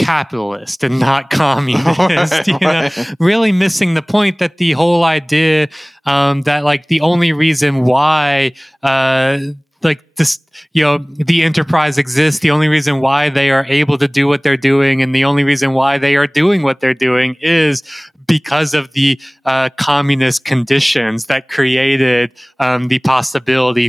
capitalist and not communist you know? Really missing the point that the whole idea um, that like the only reason why uh, like this you know the enterprise exists the only reason why they are able to do what they're doing and the only reason why they are doing what they're doing is because of the uh, communist conditions that created um, the possibility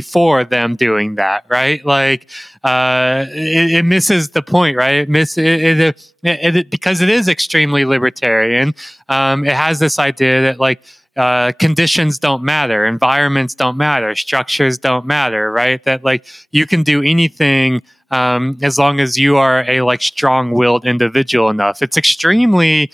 for them doing that right like uh, it, it, misses the point right it it, it, it because it is extremely libertarian um, it has this idea that like uh, conditions don't matter, environments don't matter, structures don't matter, right? That like you can do anything um, as long as you are a like strong-willed individual enough. It's extremely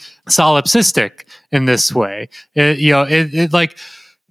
solipsistic in this way. It, you know, it, it like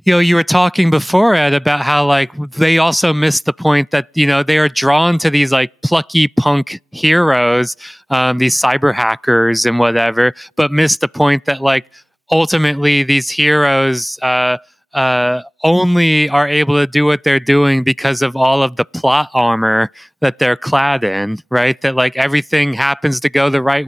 you know, you were talking before, Ed, about how like they also miss the point that you know they are drawn to these like plucky punk heroes, um, these cyber hackers and whatever, but miss the point that like ultimately these heroes uh, uh, only are able to do what they're doing because of all of the plot armor that they're clad in, right? That like everything happens to go the right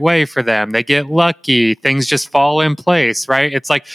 way for them. They get lucky, things just fall in place, right? It's like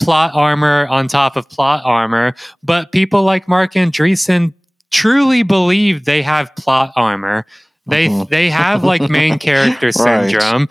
plot armor on top of plot armor. But people like Marc Andreessen truly believe they have plot armor. They uh-huh. they have like main character syndrome. Right.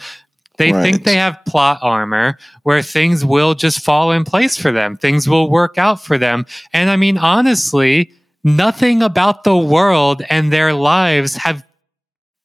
They right. think they have plot armor where things will just fall in place for them. Things will work out for them. And I mean, honestly, nothing about the world and their lives have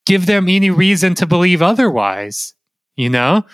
give them any reason to believe otherwise. You know,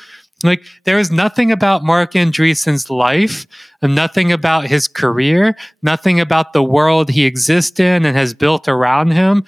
Like there is nothing about Marc Andreessen's life, and nothing about his career, nothing about the world he exists in and has built around him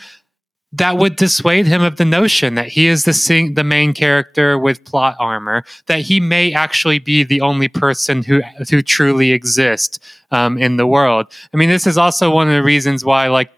that would dissuade him of the notion that he is the sing- the main character with plot armor, that he may actually be the only person who who truly exists um, in the world. I mean, this is also one of the reasons why like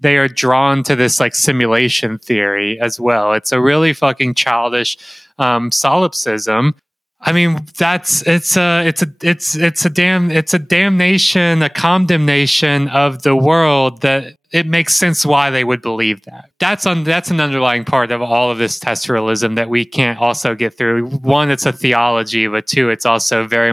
they are drawn to this like simulation theory as well. It's a really fucking childish um, solipsism. I mean, that's it's a it's a it's it's a damn it's a damnation, a condemnation of the world that it makes sense why they would believe that. That's on that's an underlying part of all of this Tescrealism that we can't also get through. One, it's a theology, but two, it's also very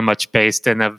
much based in a,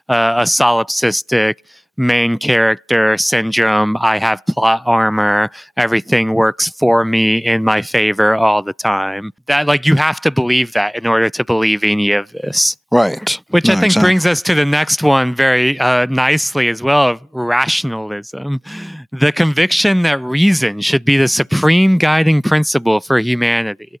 uh, a solipsistic main character syndrome. I have plot armor. Everything works for me in my favor all the time. That like you have to believe that in order to believe any of this. Right. Which no, I think exactly. brings us to the next one very uh, nicely as well of rationalism. The conviction that reason should be the supreme guiding principle for humanity.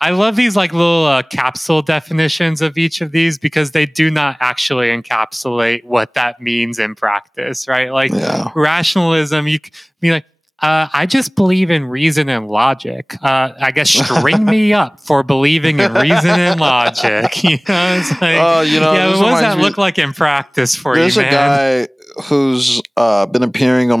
I love these like little uh, capsule definitions of each of these because they do not actually encapsulate what that means in practice, right? Like yeah. rationalism, you be like, uh, I just believe in reason and logic. Uh, I guess string me up for believing in reason and logic. You know, it's like, uh, you know, yeah, what does that look like in practice for there's you? There's a guy who's uh, been appearing on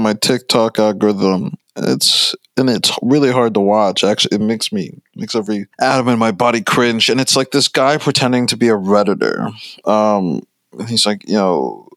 my TikTok algorithm. It's and it's really hard to watch. Actually, it makes me makes every atom in my body cringe. And it's like this guy pretending to be a redditor. Um, he's like, you know,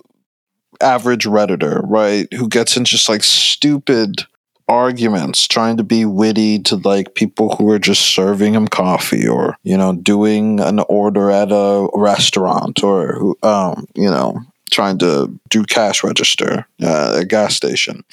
average redditor, right? Who gets in just like stupid arguments, trying to be witty to like people who are just serving him coffee or, you know, doing an order at a restaurant or, um, you know, trying to do cash register at a gas station.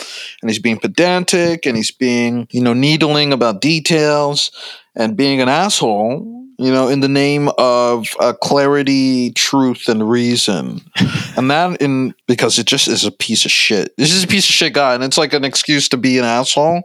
And he's being pedantic and he's being, you know, needling about details and being an asshole you know, in the name of uh, clarity, truth, and reason. and that in because it just is a piece of shit. This is a piece of shit guy, and it's like an excuse to be an asshole,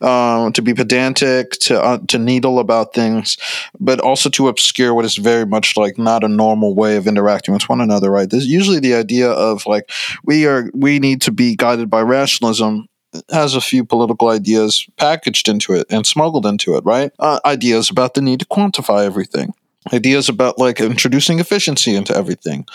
uh, to be pedantic, to uh, to needle about things, but also to obscure what is very much like not a normal way of interacting with one another. Right? There's usually the idea of like we are we need to be guided by rationalism has a few political ideas packaged into it and smuggled into it, right? Uh, ideas about the need to quantify everything. Ideas about like introducing efficiency into everything.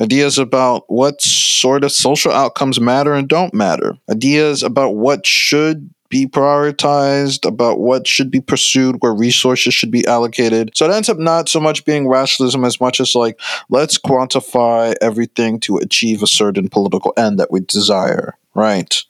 Ideas about what sort of social outcomes matter and don't matter. Ideas about what should be prioritized, about what should be pursued, where resources should be allocated. So it ends up not so much being rationalism as much as like, let's quantify everything to achieve a certain political end that we desire, right?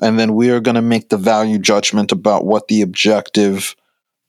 And then we are going to make the value judgment about what the objective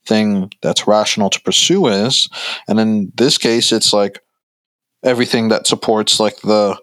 thing that's rational to pursue is. And in this case it's like everything that supports like the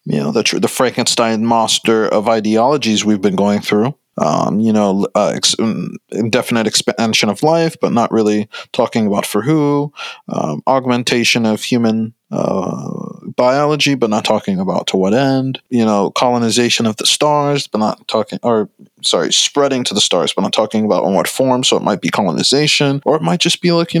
you know the the Frankenstein monster of ideologies we've been going through. Um, you know, uh, ex- mm, indefinite expansion of life, but not really talking about for who, um, augmentation of human uh, biology, but not talking about to what end, you know, colonization of the stars, but not talking, or sorry, spreading to the stars, but not talking about in what form. So it might be colonization, or it might just be like, you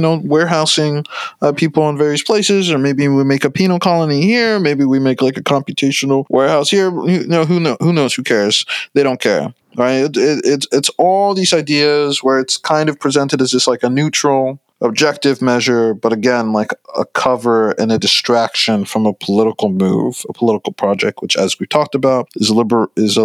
know, warehousing uh, people in various places, or maybe we make a penal colony here, maybe we make like a computational warehouse here. You know, who, know, who knows? Who cares? They don't care right? It, it, it's it's all these ideas where it's kind of presented as just like a neutral, objective measure, but again, like a cover and a distraction from a political move, a political project, which, as we talked about, is a liber- is a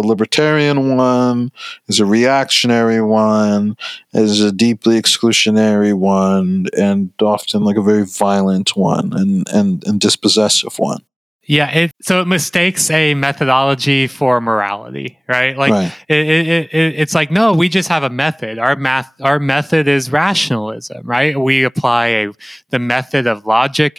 libertarian one, is a reactionary one, is a deeply exclusionary one, and often like a very violent one and and, and dispossessive one. Yeah, it, so it mistakes a methodology for morality, right? Like right. It, it, it, it's like no, we just have a method. Our math, our method is rationalism, right? We apply a, the method of logic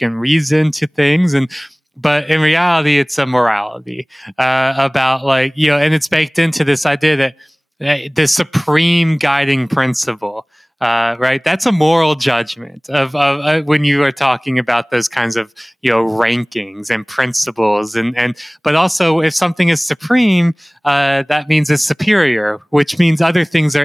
and reason to things, and but in reality, it's a morality uh, about like you know, and it's baked into this idea that uh, the supreme guiding principle uh, right? That's a moral judgment of, of uh, when you are talking about those kinds of you know rankings and principles, and and but also if something is supreme, uh, that means it's superior, which means other things are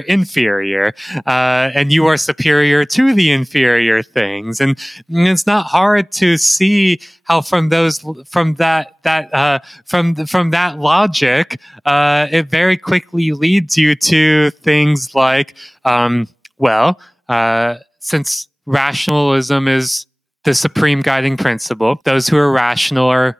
inferior, uh, and you are superior to the inferior things, and, and it's not hard to see how from those from that that uh, from from that logic, uh, it very quickly leads you to things like. Um, well, uh, since rationalism is the supreme guiding principle, those who are rational are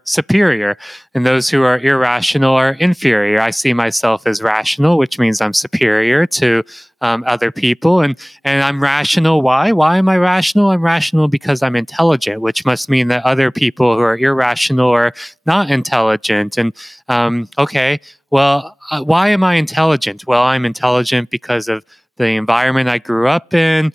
superior, and those who are irrational are inferior. I see myself as rational, which means I'm superior to um, other people, and and I'm rational. Why? Why am I rational? I'm rational because I'm intelligent, which must mean that other people who are irrational are not intelligent. And um, okay, well, uh, why am I intelligent? Well, I'm intelligent because of the environment I grew up in,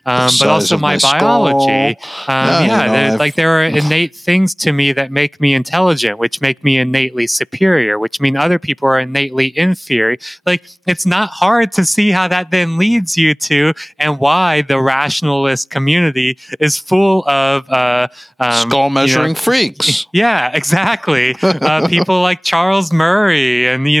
um, but also my, my biology. Um, yeah, yeah you know, like there are innate things to me that make me intelligent, which make me innately superior, which mean other people are innately inferior. Like it's not hard to see how that then leads you to and why the rationalist community is full of uh, um, skull measuring you know, freaks. Yeah, exactly. uh, people like Charles Murray, and you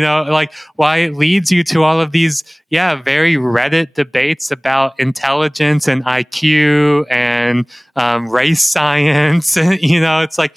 know, like why it leads you to all of these, yeah, very Reddit debates about intelligence and IQ and um, race science. you know, it's like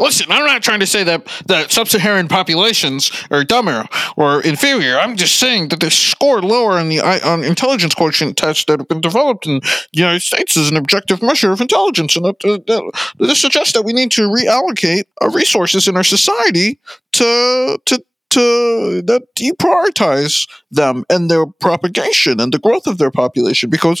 Listen, I'm not trying to say that that sub-Saharan populations are dumber or inferior. I'm just saying that they score lower on the on intelligence quotient tests that have been developed in the United States as an objective measure of intelligence, and that, uh, that, this suggests that we need to reallocate our resources in our society to to to that deprioritize them and their propagation and the growth of their population because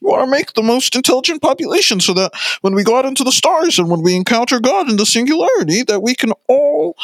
you want to make the most intelligent population so that when we go out into the stars and when we encounter God in the singularity that we can all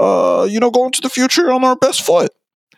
uh, you know go into the future on our best foot.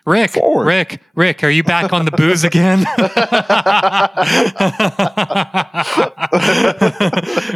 Rick, Forward. Rick, Rick, are you back on the booze again?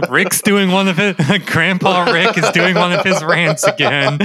Rick's doing one of his Grandpa Rick is doing one of his rants again.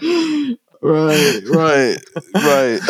Right, right, right.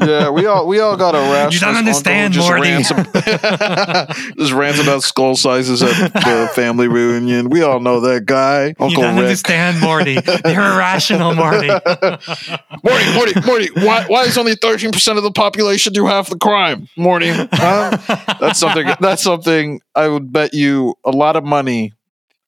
yeah, we all we all got a rash. You don't understand, just Morty. Rants, just rants about skull sizes at the family reunion. We all know that guy, Uncle You don't Rick. understand, Morty. You're irrational, Morty. Morty, Morty, Morty. Why why is only thirteen percent of the population do half the crime, Morty? Huh? That's something. That's something I would bet you a lot of money.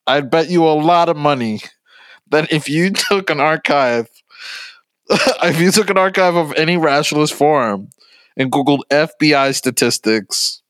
I'd bet you a lot of money that if you took an archive, if you took an archive of any rationalist forum and Googled FBI statistics,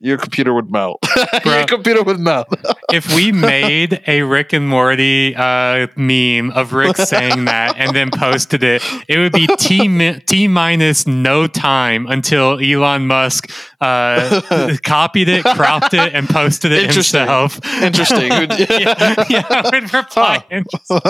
your computer would melt. your computer would melt. if we made a Rick and Morty uh, meme of Rick saying that and then posted it, it would be T, mi- T minus no time until Elon Musk uh, copied it, cropped it, and posted it Interesting. himself. Interesting. yeah, yeah, would reply. Interesting.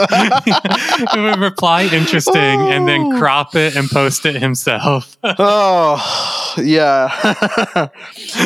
would reply interesting, oh. and then oh. crop it and post it himself. oh, yeah.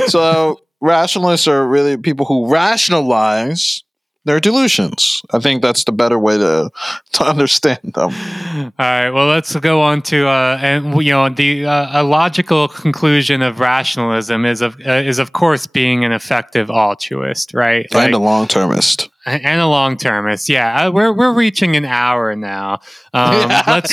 so rationalists are really people who rationalize their delusions. I think that's the better way to to understand them. All right. Well, let's go on to uh, and you know the uh, a logical conclusion of rationalism is of uh, is of course being an effective altruist, right? And like, a long termist. And a long termist, yeah. Uh, we're we're reaching an hour now. Um, yeah, let's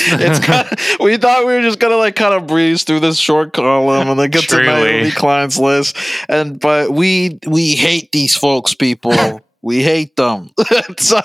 it's kind of, we thought we were just gonna like kind of breeze through this short column and then get to my clients list, and but we we hate these folks, people. We hate them. so,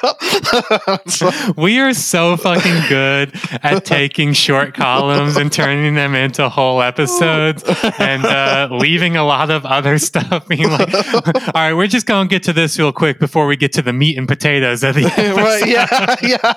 so. We are so fucking good at taking short columns and turning them into whole episodes and uh, leaving a lot of other stuff being like, all right, we're just going to get to this real quick before we get to the meat and potatoes of the episode. right, yeah, yeah,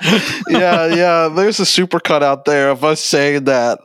yeah, yeah. There's a super cut out there of us saying that.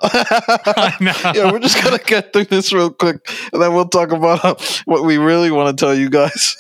yeah, we're just going to get through this real quick and then we'll talk about what we really want to tell you guys.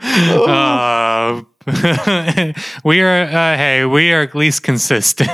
Uh, we are uh, hey we are at least consistent.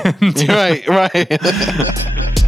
Right right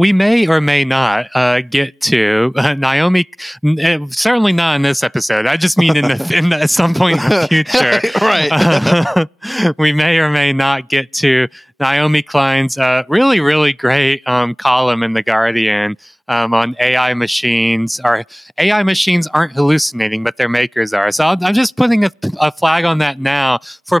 we may or may not uh, get to uh, Naomi. Uh, certainly not in this episode. I just mean in, the, in the, at some point in the future, right? we may or may not get to Naomi Klein's uh, really, really great um, column in the Guardian um, on AI machines. Our AI machines aren't hallucinating, but their makers are. So I'm just putting a, a, flag on that now for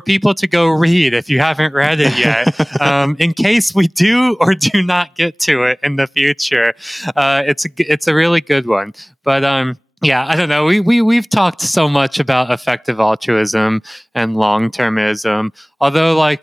people to go read if you haven't read it yet, um, in case we do or do not get to it in the future. Uh, it's a, it's a really good one, but um yeah, I don't know. We we we've talked so much about effective altruism and long termism. Although, like,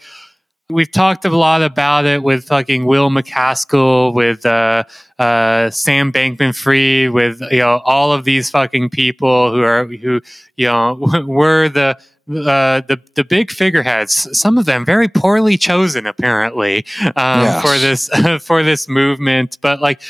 We've talked a lot about it with fucking Will MacAskill, with uh, uh, Sam Bankman-Fried, with you know all of these fucking people who are who you know were the uh, the the big figureheads. Some of them very poorly chosen, apparently, um, yes. for this for this movement. But like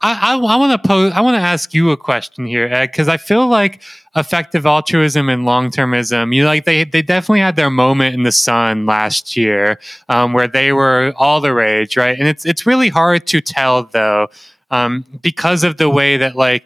I, I, I want to pose. I want to ask you a question here, Ed, because I feel like effective altruism and long termism. You know, like they they definitely had their moment in the sun last year, um, where they were all the rage, right? And it's it's really hard to tell though, um, because of the way that like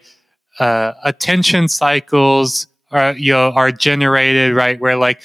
uh, attention cycles are you know are generated, right? Where like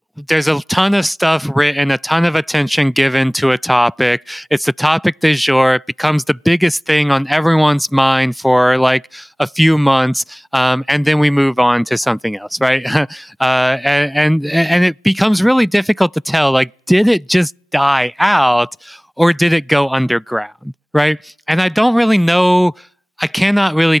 there's a ton of stuff written, a ton of attention given to a topic. It's the topic du jour. It becomes the biggest thing on everyone's mind for like a few months, um, and then we move on to something else, right? uh, and, and and it becomes really difficult to tell. Like, did it just die out, or did it go underground, right? And I don't really know. I cannot really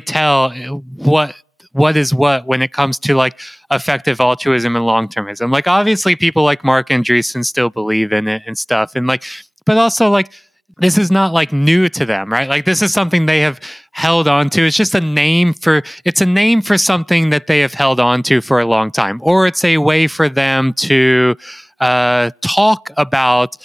tell what what is what when it comes to like effective altruism and long termism. Like obviously people like Marc Andreessen still believe in it and stuff. And like but also like this is not like new to them, right? Like this is something they have held on to. It's just a name for it's a name for something that they have held on to for a long time. Or it's a way for them to uh, talk about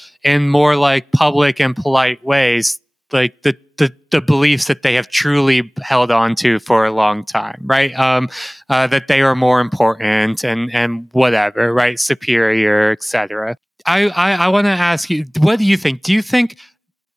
in more like public and polite ways like the the, the beliefs that they have truly held on to for a long time, right? Um, uh, that they are more important and and whatever, right? Superior, etc. I I, I want to ask you, what do you think? Do you think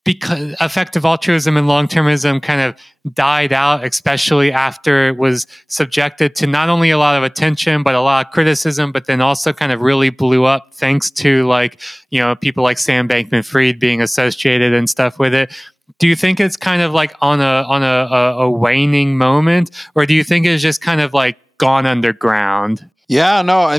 because effective altruism and long termism kind of died out, especially after it was subjected to not only a lot of attention, but a lot of criticism, but then also kind of really blew up thanks to like, you know, people like Sam Bankman Fried being associated and stuff with it do you think it's kind of like on a on a, a, a waning moment, or do you think it's just kind of like gone underground? Yeah, no, I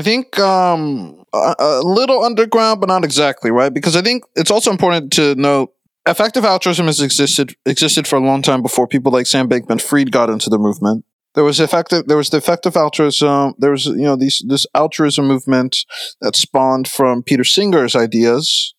think um, a, a, little underground, but not exactly right. Because I think it's also important to note effective altruism has existed existed for a long time before people like Sam Bankman-Fried got into the movement. There was effective. There was the effective altruism. There was you know these this altruism movement that spawned from Peter Singer's ideas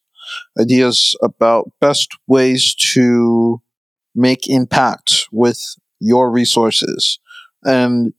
ideas about best ways to make impact with your resources and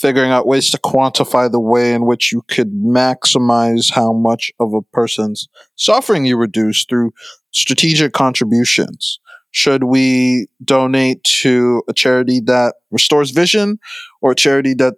figuring out ways to quantify the way in which you could maximize how much of a person's suffering you reduce through strategic contributions. Should we donate to a charity that restores vision or a charity that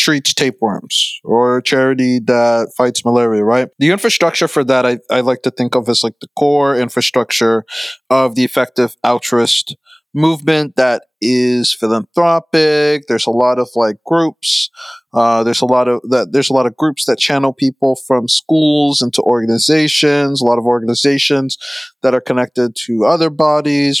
treats tapeworms or a charity that fights malaria, right? The infrastructure for that, I, I like to think of as like the core infrastructure of the effective altruist movement that is philanthropic. There's a lot of like groups. Uh, there's a lot of that. There's a lot of groups that channel people from schools into organizations. A lot of organizations that are connected to other bodies,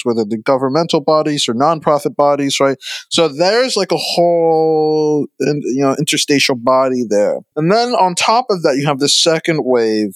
whether they're governmental bodies or nonprofit bodies, right? So there's like a whole, you know, interstitial body there. And then on top of that, you have the second wave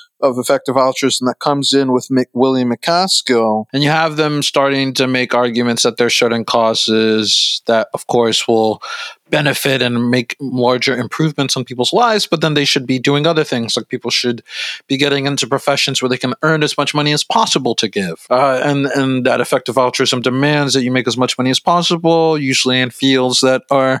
of effective altruism that comes in with Mick, William MacAskill, and you have them starting to make arguments that there's certain causes that, of course, will benefit and make larger improvements on people's lives, but then they should be doing other things. Like people should be getting into professions where they can earn as much money as possible to give. Uh, and, and that effective altruism demands that you make as much money as possible, usually in fields that are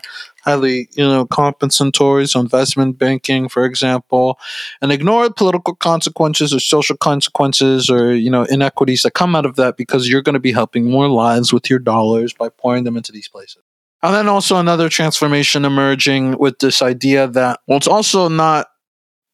highly, you know, compensatory, so investment banking, for example, and ignore political consequences or social consequences or, you know, inequities that come out of that because you're going to be helping more lives with your dollars by pouring them into these places. And then also another transformation emerging with this idea that, well, it's also not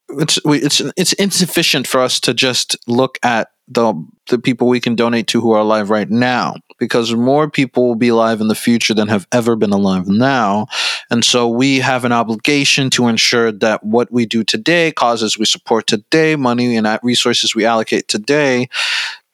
it's it's it's insufficient for us to just look at the the people we can donate to who are alive right now because more people will be alive in the future than have ever been alive now. And so we have an obligation to ensure that what we do today causes we support today money and resources we allocate today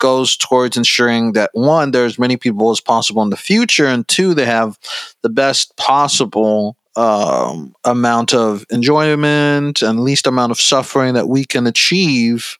goes towards ensuring that one there's as many people as possible in the future and two they have the best possible um, amount of enjoyment and least amount of suffering that we can achieve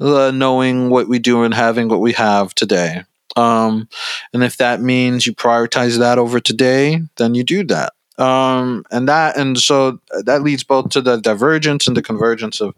uh, knowing what we do and having what we have today. Um, and if that means you prioritize that over today, then you do that. Um, and that and so that leads both to the divergence and the convergence of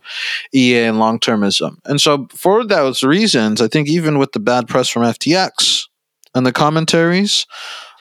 EA and long termism. And so for those reasons, I think even with the bad press from FTX and the commentaries,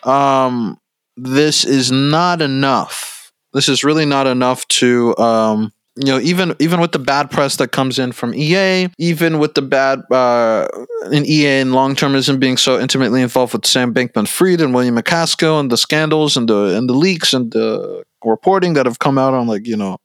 um, this is not enough. This is really not enough to um, you know even even with the bad press that comes in from EA, even with the bad uh, in EA and long termism being so intimately involved with Sam Bankman-Fried and William MacAskill and the scandals and the and the leaks and the reporting that have come out on like you know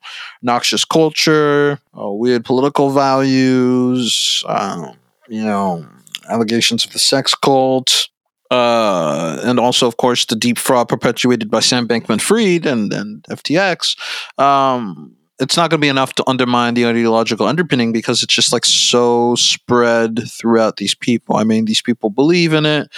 noxious culture, uh, weird political values, um, you know allegations of the sex cult. Uh, and also, of course, the deep fraud perpetuated by Sam Bankman-Fried and, and FTX. Um, it's not going to be enough to undermine the ideological underpinning because it's just like so spread throughout these people. I mean, these people believe in it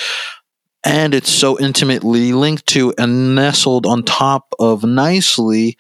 and it's so intimately linked to and nestled on top of nicely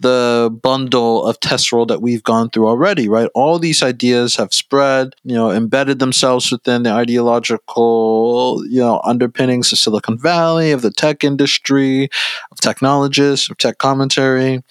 the bundle of Tescreal that we've gone through already, right? All these ideas have spread, you know, embedded themselves within the ideological, you know, underpinnings of Silicon Valley, of the tech industry, of technologists, of tech commentary,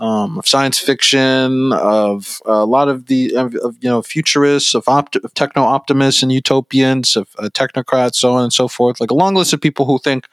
um, of science fiction, of a lot of the, of, of you know, futurists, of, opt- of techno optimists and utopians, of uh, technocrats, so on and so forth. Like a long list of people who think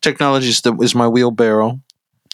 technology is, the, is my wheelbarrow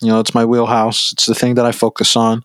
you know, it's my wheelhouse. It's the thing that I focus on.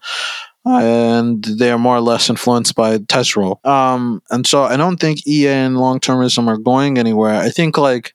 and they are more or less influenced by Tescreal. Um, and so I don't think EA and long termism are going anywhere. I think like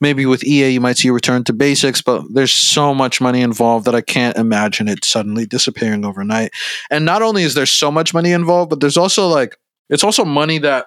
maybe with EA you might see a return to basics, but there's so much money involved that I can't imagine it suddenly disappearing overnight. And not only is there so much money involved, but there's also like it's also money that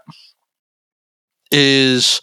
is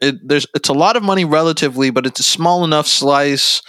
it, there's it's a lot of money relatively, but it's a small enough slice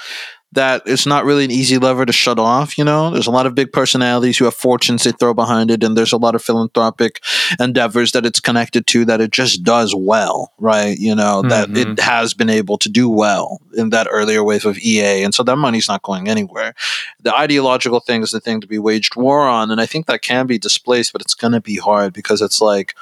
that it's not really an easy lever to shut off. You know, there's a lot of big personalities who have fortunes they throw behind it, and there's a lot of philanthropic endeavors that it's connected to that it just does well, right? You know, mm-hmm. that it mm-hmm. has been able to do well in that earlier wave of EA, and so that money's not going anywhere. The ideological thing is the thing to be waged war on, and I think that can be displaced, but it's going to be hard because it's like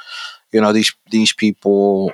you know these these people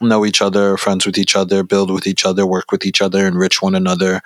know each other, friends with each other, build with each other, work with each other, enrich one another.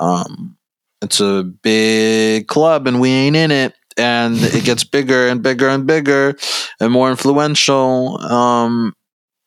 Um, it's a big club, and we ain't in it. And it gets bigger and bigger and bigger, and more influential. Um,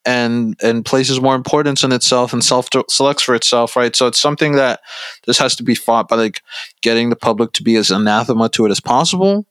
and and places more importance in itself and self selects for itself, right? So it's something that this has to be fought by like getting the public to be as anathema to it as possible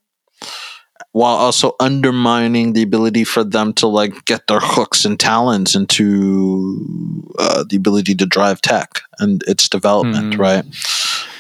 while also undermining the ability for them to like get their hooks and talons into uh, the ability to drive tech and its development, mm. right?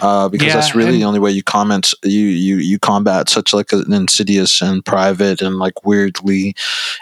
Uh, because yeah, that's really the only way you comment you you you combat such like an insidious and private and like weirdly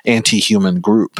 anti-human group.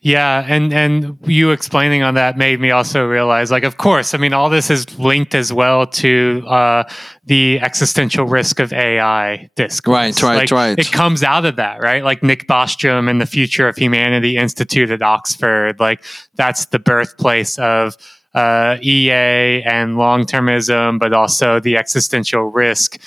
Yeah, and and you explaining on that made me also realize, like, of course, I mean, all this is linked as well to uh, the existential risk of AI discourse. Right, right, like, right. It comes out of that, right? Like Nick Bostrom and the Future of Humanity Institute at Oxford, like that's the birthplace of uh, EA and long termism, but also the existential risk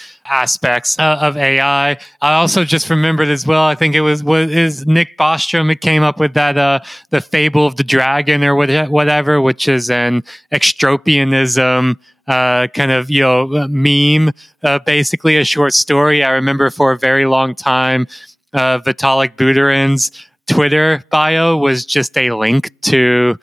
aspects uh, of AI. I also just remembered as well. I think it was was is Nick Bostrom who came up with that uh, the fable of the dragon or whatever, which is an extropianism uh, kind of you know meme, uh, basically a short story. I remember for a very long time, uh, Vitalik Buterin's Twitter bio was just a link to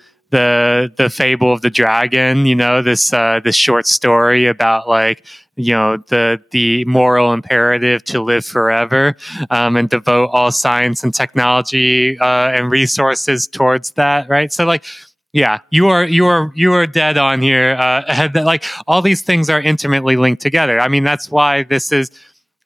the the fable of the dragon you know this uh this short story about like you know the the moral imperative to live forever um, and devote all science and technology uh, and resources towards that right? So like yeah you are you are you are dead on here uh, like all these things are intimately linked together. I mean that's why this is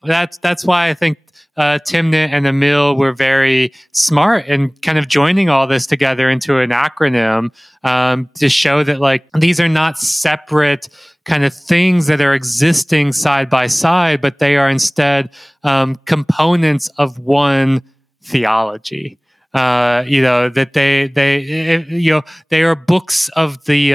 that's that's why I think uh, Timnit and Émile were very smart and kind of joining all this together into an acronym um, to show that like these are not separate kind of things that are existing side by side, but they are instead um, components of one theology uh, you know that they they you know they are books of the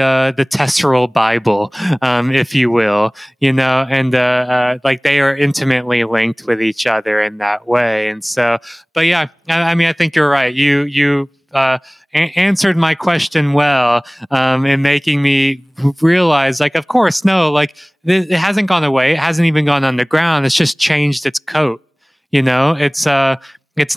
uh, the Tescreal Bible, um, if you will, you know, and uh, uh, like they are intimately linked with each other in that way. And so, but yeah, I, I mean, I think you're right. You you uh, a- answered my question well um, in making me realize, like, of course, no, like it hasn't gone away. It hasn't even gone underground. It's just changed its coat. You know, it's uh, it's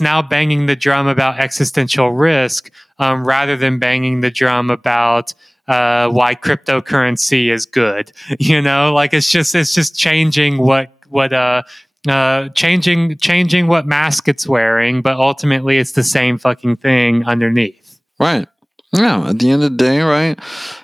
now banging the drum about existential risk um, rather than banging the drum about uh, why cryptocurrency is good. You know, like it's just it's just changing what what uh, uh, changing changing what mask it's wearing, but ultimately it's the same fucking thing underneath. Right. Yeah. At the end of the day, right?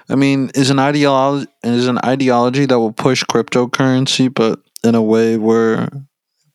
I mean, is an ideology is an ideology that will push cryptocurrency, but in a way where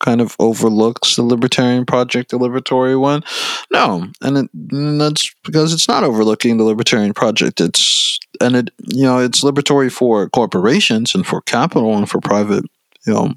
kind of overlooks the libertarian project, the liberatory one. No, and, it, and that's because it's not overlooking the libertarian project. It's and it you know it's liberatory for corporations and for capital and for private you know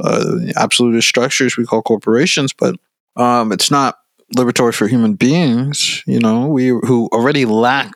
uh, absolutist structures we call corporations, but um, it's not liberatory for human beings. You know, we who already lack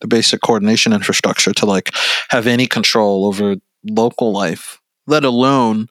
the basic coordination infrastructure to like have any control over local life, let alone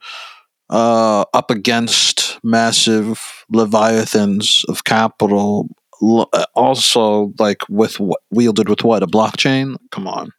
uh, up against massive leviathans of capital uh, also like with wielded with what? A blockchain? Come on.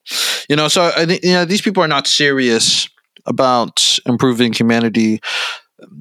You know so i think you know these people are not serious about improving humanity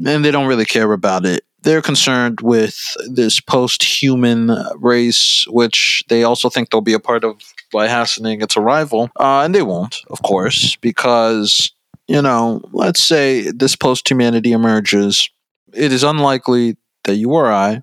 and they don't really care about it. They're concerned with this post-human race which they also think they'll be a part of by hastening its arrival. Uh, and they won't of course because you know, let's say this post humanity emerges, it is unlikely that you or I,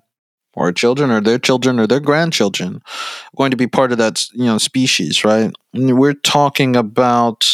or our children, or their children, or their grandchildren, are going to be part of that you know species, right? We're talking about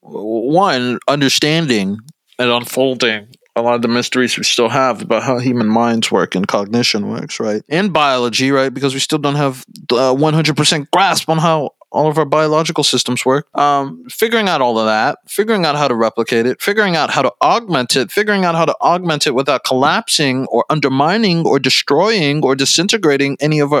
one understanding and unfolding a lot of the mysteries we still have about how human minds work and cognition works, right? And biology, right? Because we still don't have uh, 100% grasp on how all of our biological systems work. Um, figuring out all of that, figuring out how to replicate it, figuring out how to augment it, figuring out how to augment it without collapsing or undermining or destroying or disintegrating any of our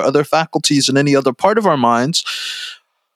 other faculties in any other part of our minds.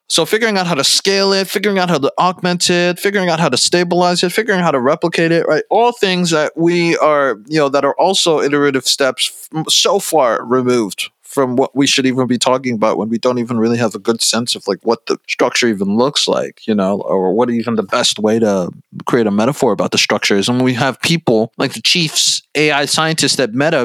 So figuring out how to scale it, figuring out how to augment it, figuring out how to stabilize it, figuring out how to replicate it, right? All things that we are, you know, that are also iterative steps so far removed from what we should even be talking about when we don't even really have a good sense of like what the structure even looks like, you know, or what even the best way to create a metaphor about the structure is. And we have people like the chiefs AI scientists at Meta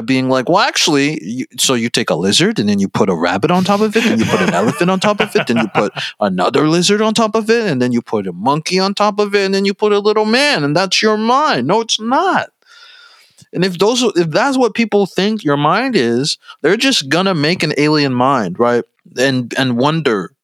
being like, well, actually, you, so you take a lizard and then you put a rabbit on top of it, and you put an elephant on top of it, then you put another lizard on top of it, and then you put a monkey on top of it, and then you put a little man, and that's your mind. No, it's not. And if those if that's what people think your mind is, they're just gonna make an alien mind, right? And and wonder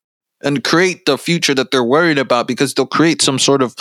and create the future that they're worried about because they'll create some sort of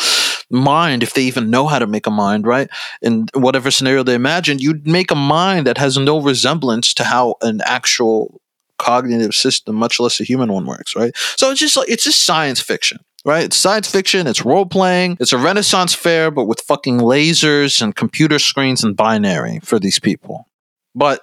mind if they even know how to make a mind, right? In whatever scenario they imagine, you'd make a mind that has no resemblance to how an actual cognitive system, much less a human one, works, right? So it's just like it's just science fiction right? It's science fiction, it's role playing, it's a Renaissance fair, but with fucking lasers and computer screens and binary for these people. But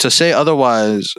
to say otherwise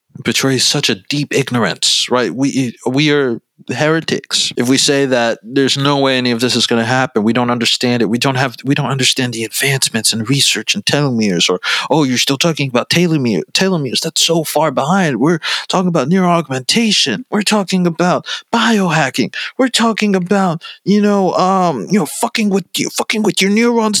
betrays such a deep ignorance, right? We we are heretics. If we say that there's no way any of this is going to happen we don't understand it. We don't have we don't understand the advancements in research and telomeres or oh you're still talking about telomere telomeres. That's so far behind. We're talking about neuroaugmentation we're talking about biohacking. We're talking about you know um you know fucking with you fucking with your neurons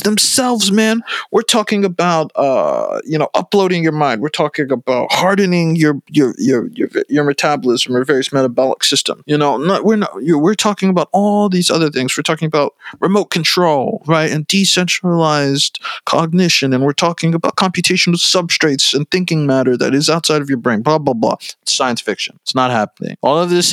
themselves man. We're talking about uh you know uploading your mind. We're talking about hardening your your your your, your metabolism or various metabolic system you know we're not we're talking about all these other things. We're talking about remote control, right, and decentralized cognition, and we're talking about computational substrates and thinking matter that is outside of your brain. Blah blah blah. It's science fiction. It's not happening. All of this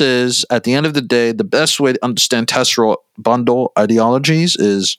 is, at the end of the day, the best way to understand Tescreal bundle ideologies is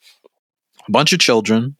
a bunch of children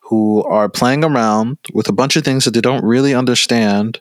who are playing around with a bunch of things that they don't really understand.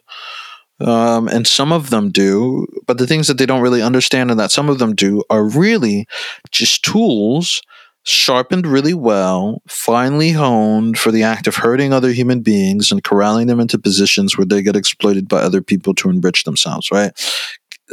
Um, and some of them do, but the things that they don't really understand and that some of them do are really just tools sharpened really well, finely honed for the act of hurting other human beings and corralling them into positions where they get exploited by other people to enrich themselves, right?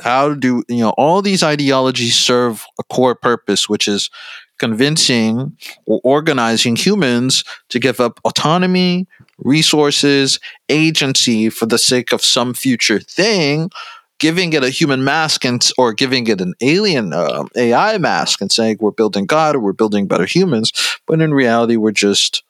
How do, you know, all these ideologies serve a core purpose, which is convincing or organizing humans to give up autonomy, resources, agency for the sake of some future thing, giving it a human mask and or giving it an alien uh, AI mask and saying we're building God or we're building better humans, but in reality we're just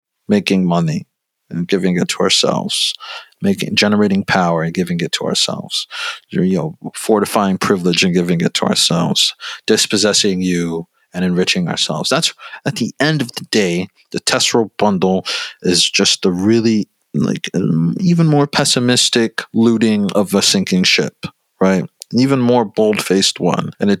making money and giving it to ourselves, making generating power and giving it to ourselves, you know, fortifying privilege and giving it to ourselves, dispossessing you and enriching ourselves. That's at the end of the day, the Tescreal bundle is just a really like um, even more pessimistic looting of a sinking ship, right? An even more bold faced one. And it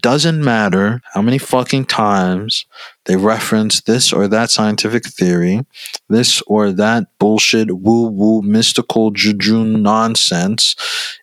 doesn't matter how many fucking times they reference this or that scientific theory, this or that bullshit, woo woo, mystical juju nonsense.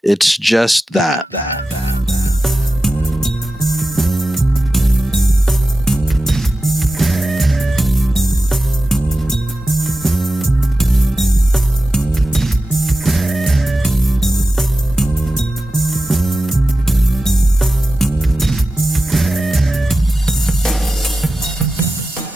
It's just that. that, that, that.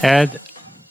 Ed,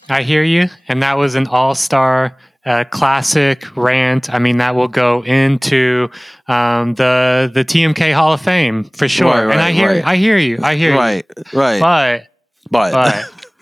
I hear you. And that was an all star uh, classic rant. I mean, that will go into um, the the TMK Hall of Fame for sure. Right, right, and I hear right. I hear you. I hear right, you. Right. But but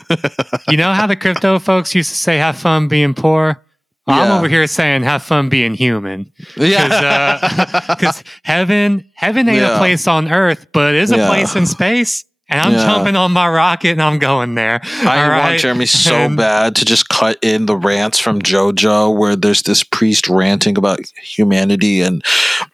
but you know how the crypto folks used to say have fun being poor? Yeah. I'm over here saying have fun being human. Yeah. Because uh, heaven, heaven ain't yeah. a place on earth, but it is a yeah. place in space and I'm yeah. jumping on my rocket and I'm going there. I want Jereme so and, bad to just cut in the rants from JoJo where there's this priest ranting about humanity and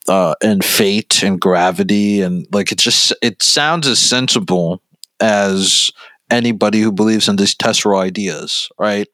uh, and fate and gravity and like it just it sounds as sensible as anybody who believes in these Tescreal ideas, right?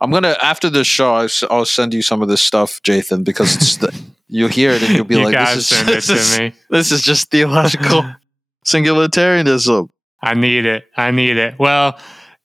I'm gonna after this show, I'll send you some of this stuff, Jathan, because it's the, you hear it and you'll be you like, "This is this is, this is just theological singularitarianism." I need it. I need it. Well,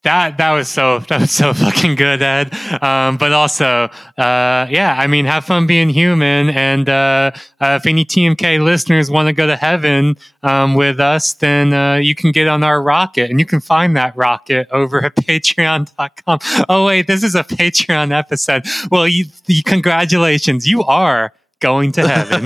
that that was so that was so fucking good, Ed. Um, but also, uh, yeah, I mean, have fun being human. And uh, uh, if any TMK listeners want to go to heaven um, with us, then uh, you can get on our rocket, and you can find that rocket over at Patreon.com. Oh wait, this is a Patreon episode. Well, you, you congratulations, you are going to heaven.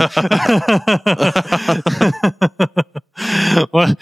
well,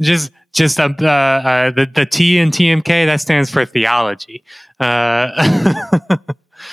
just just uh, uh, the the T in TMK that stands for theology. Uh,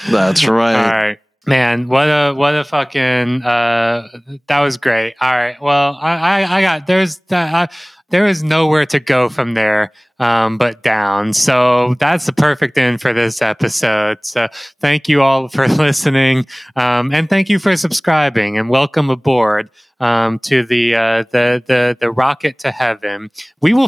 That's right. All right. Man, what a what a fucking uh, that was great. All right, well, I I, I got there's that there is nowhere to go from there um, but down. So that's the perfect end for this episode. So thank you all for listening, um, and thank you for subscribing, and welcome aboard um, to the uh, the the the rocket to heaven. We will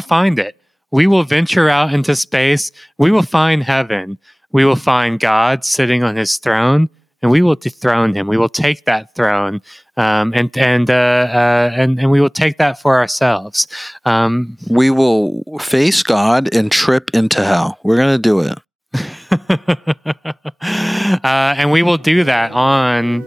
find it. We will venture out into space. We will find heaven. We will find God sitting on His throne and we will dethrone him. We will take that throne, um, and and, uh, uh, and and we will take that for ourselves. Um, we will face God and trip into hell. We're gonna do it. uh, and we will do that on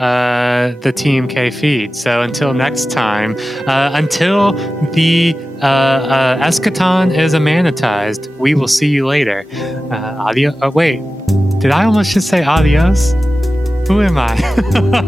uh, the TMK feed. So until next time, uh, until the uh, uh, eschaton is immanentized, we will see you later. Uh. Oh, wait, did I almost just say adios? Who am I?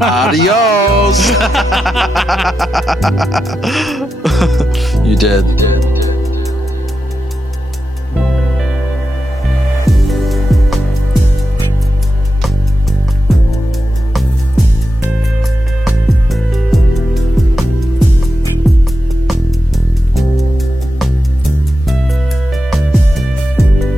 Adios. you did. You did.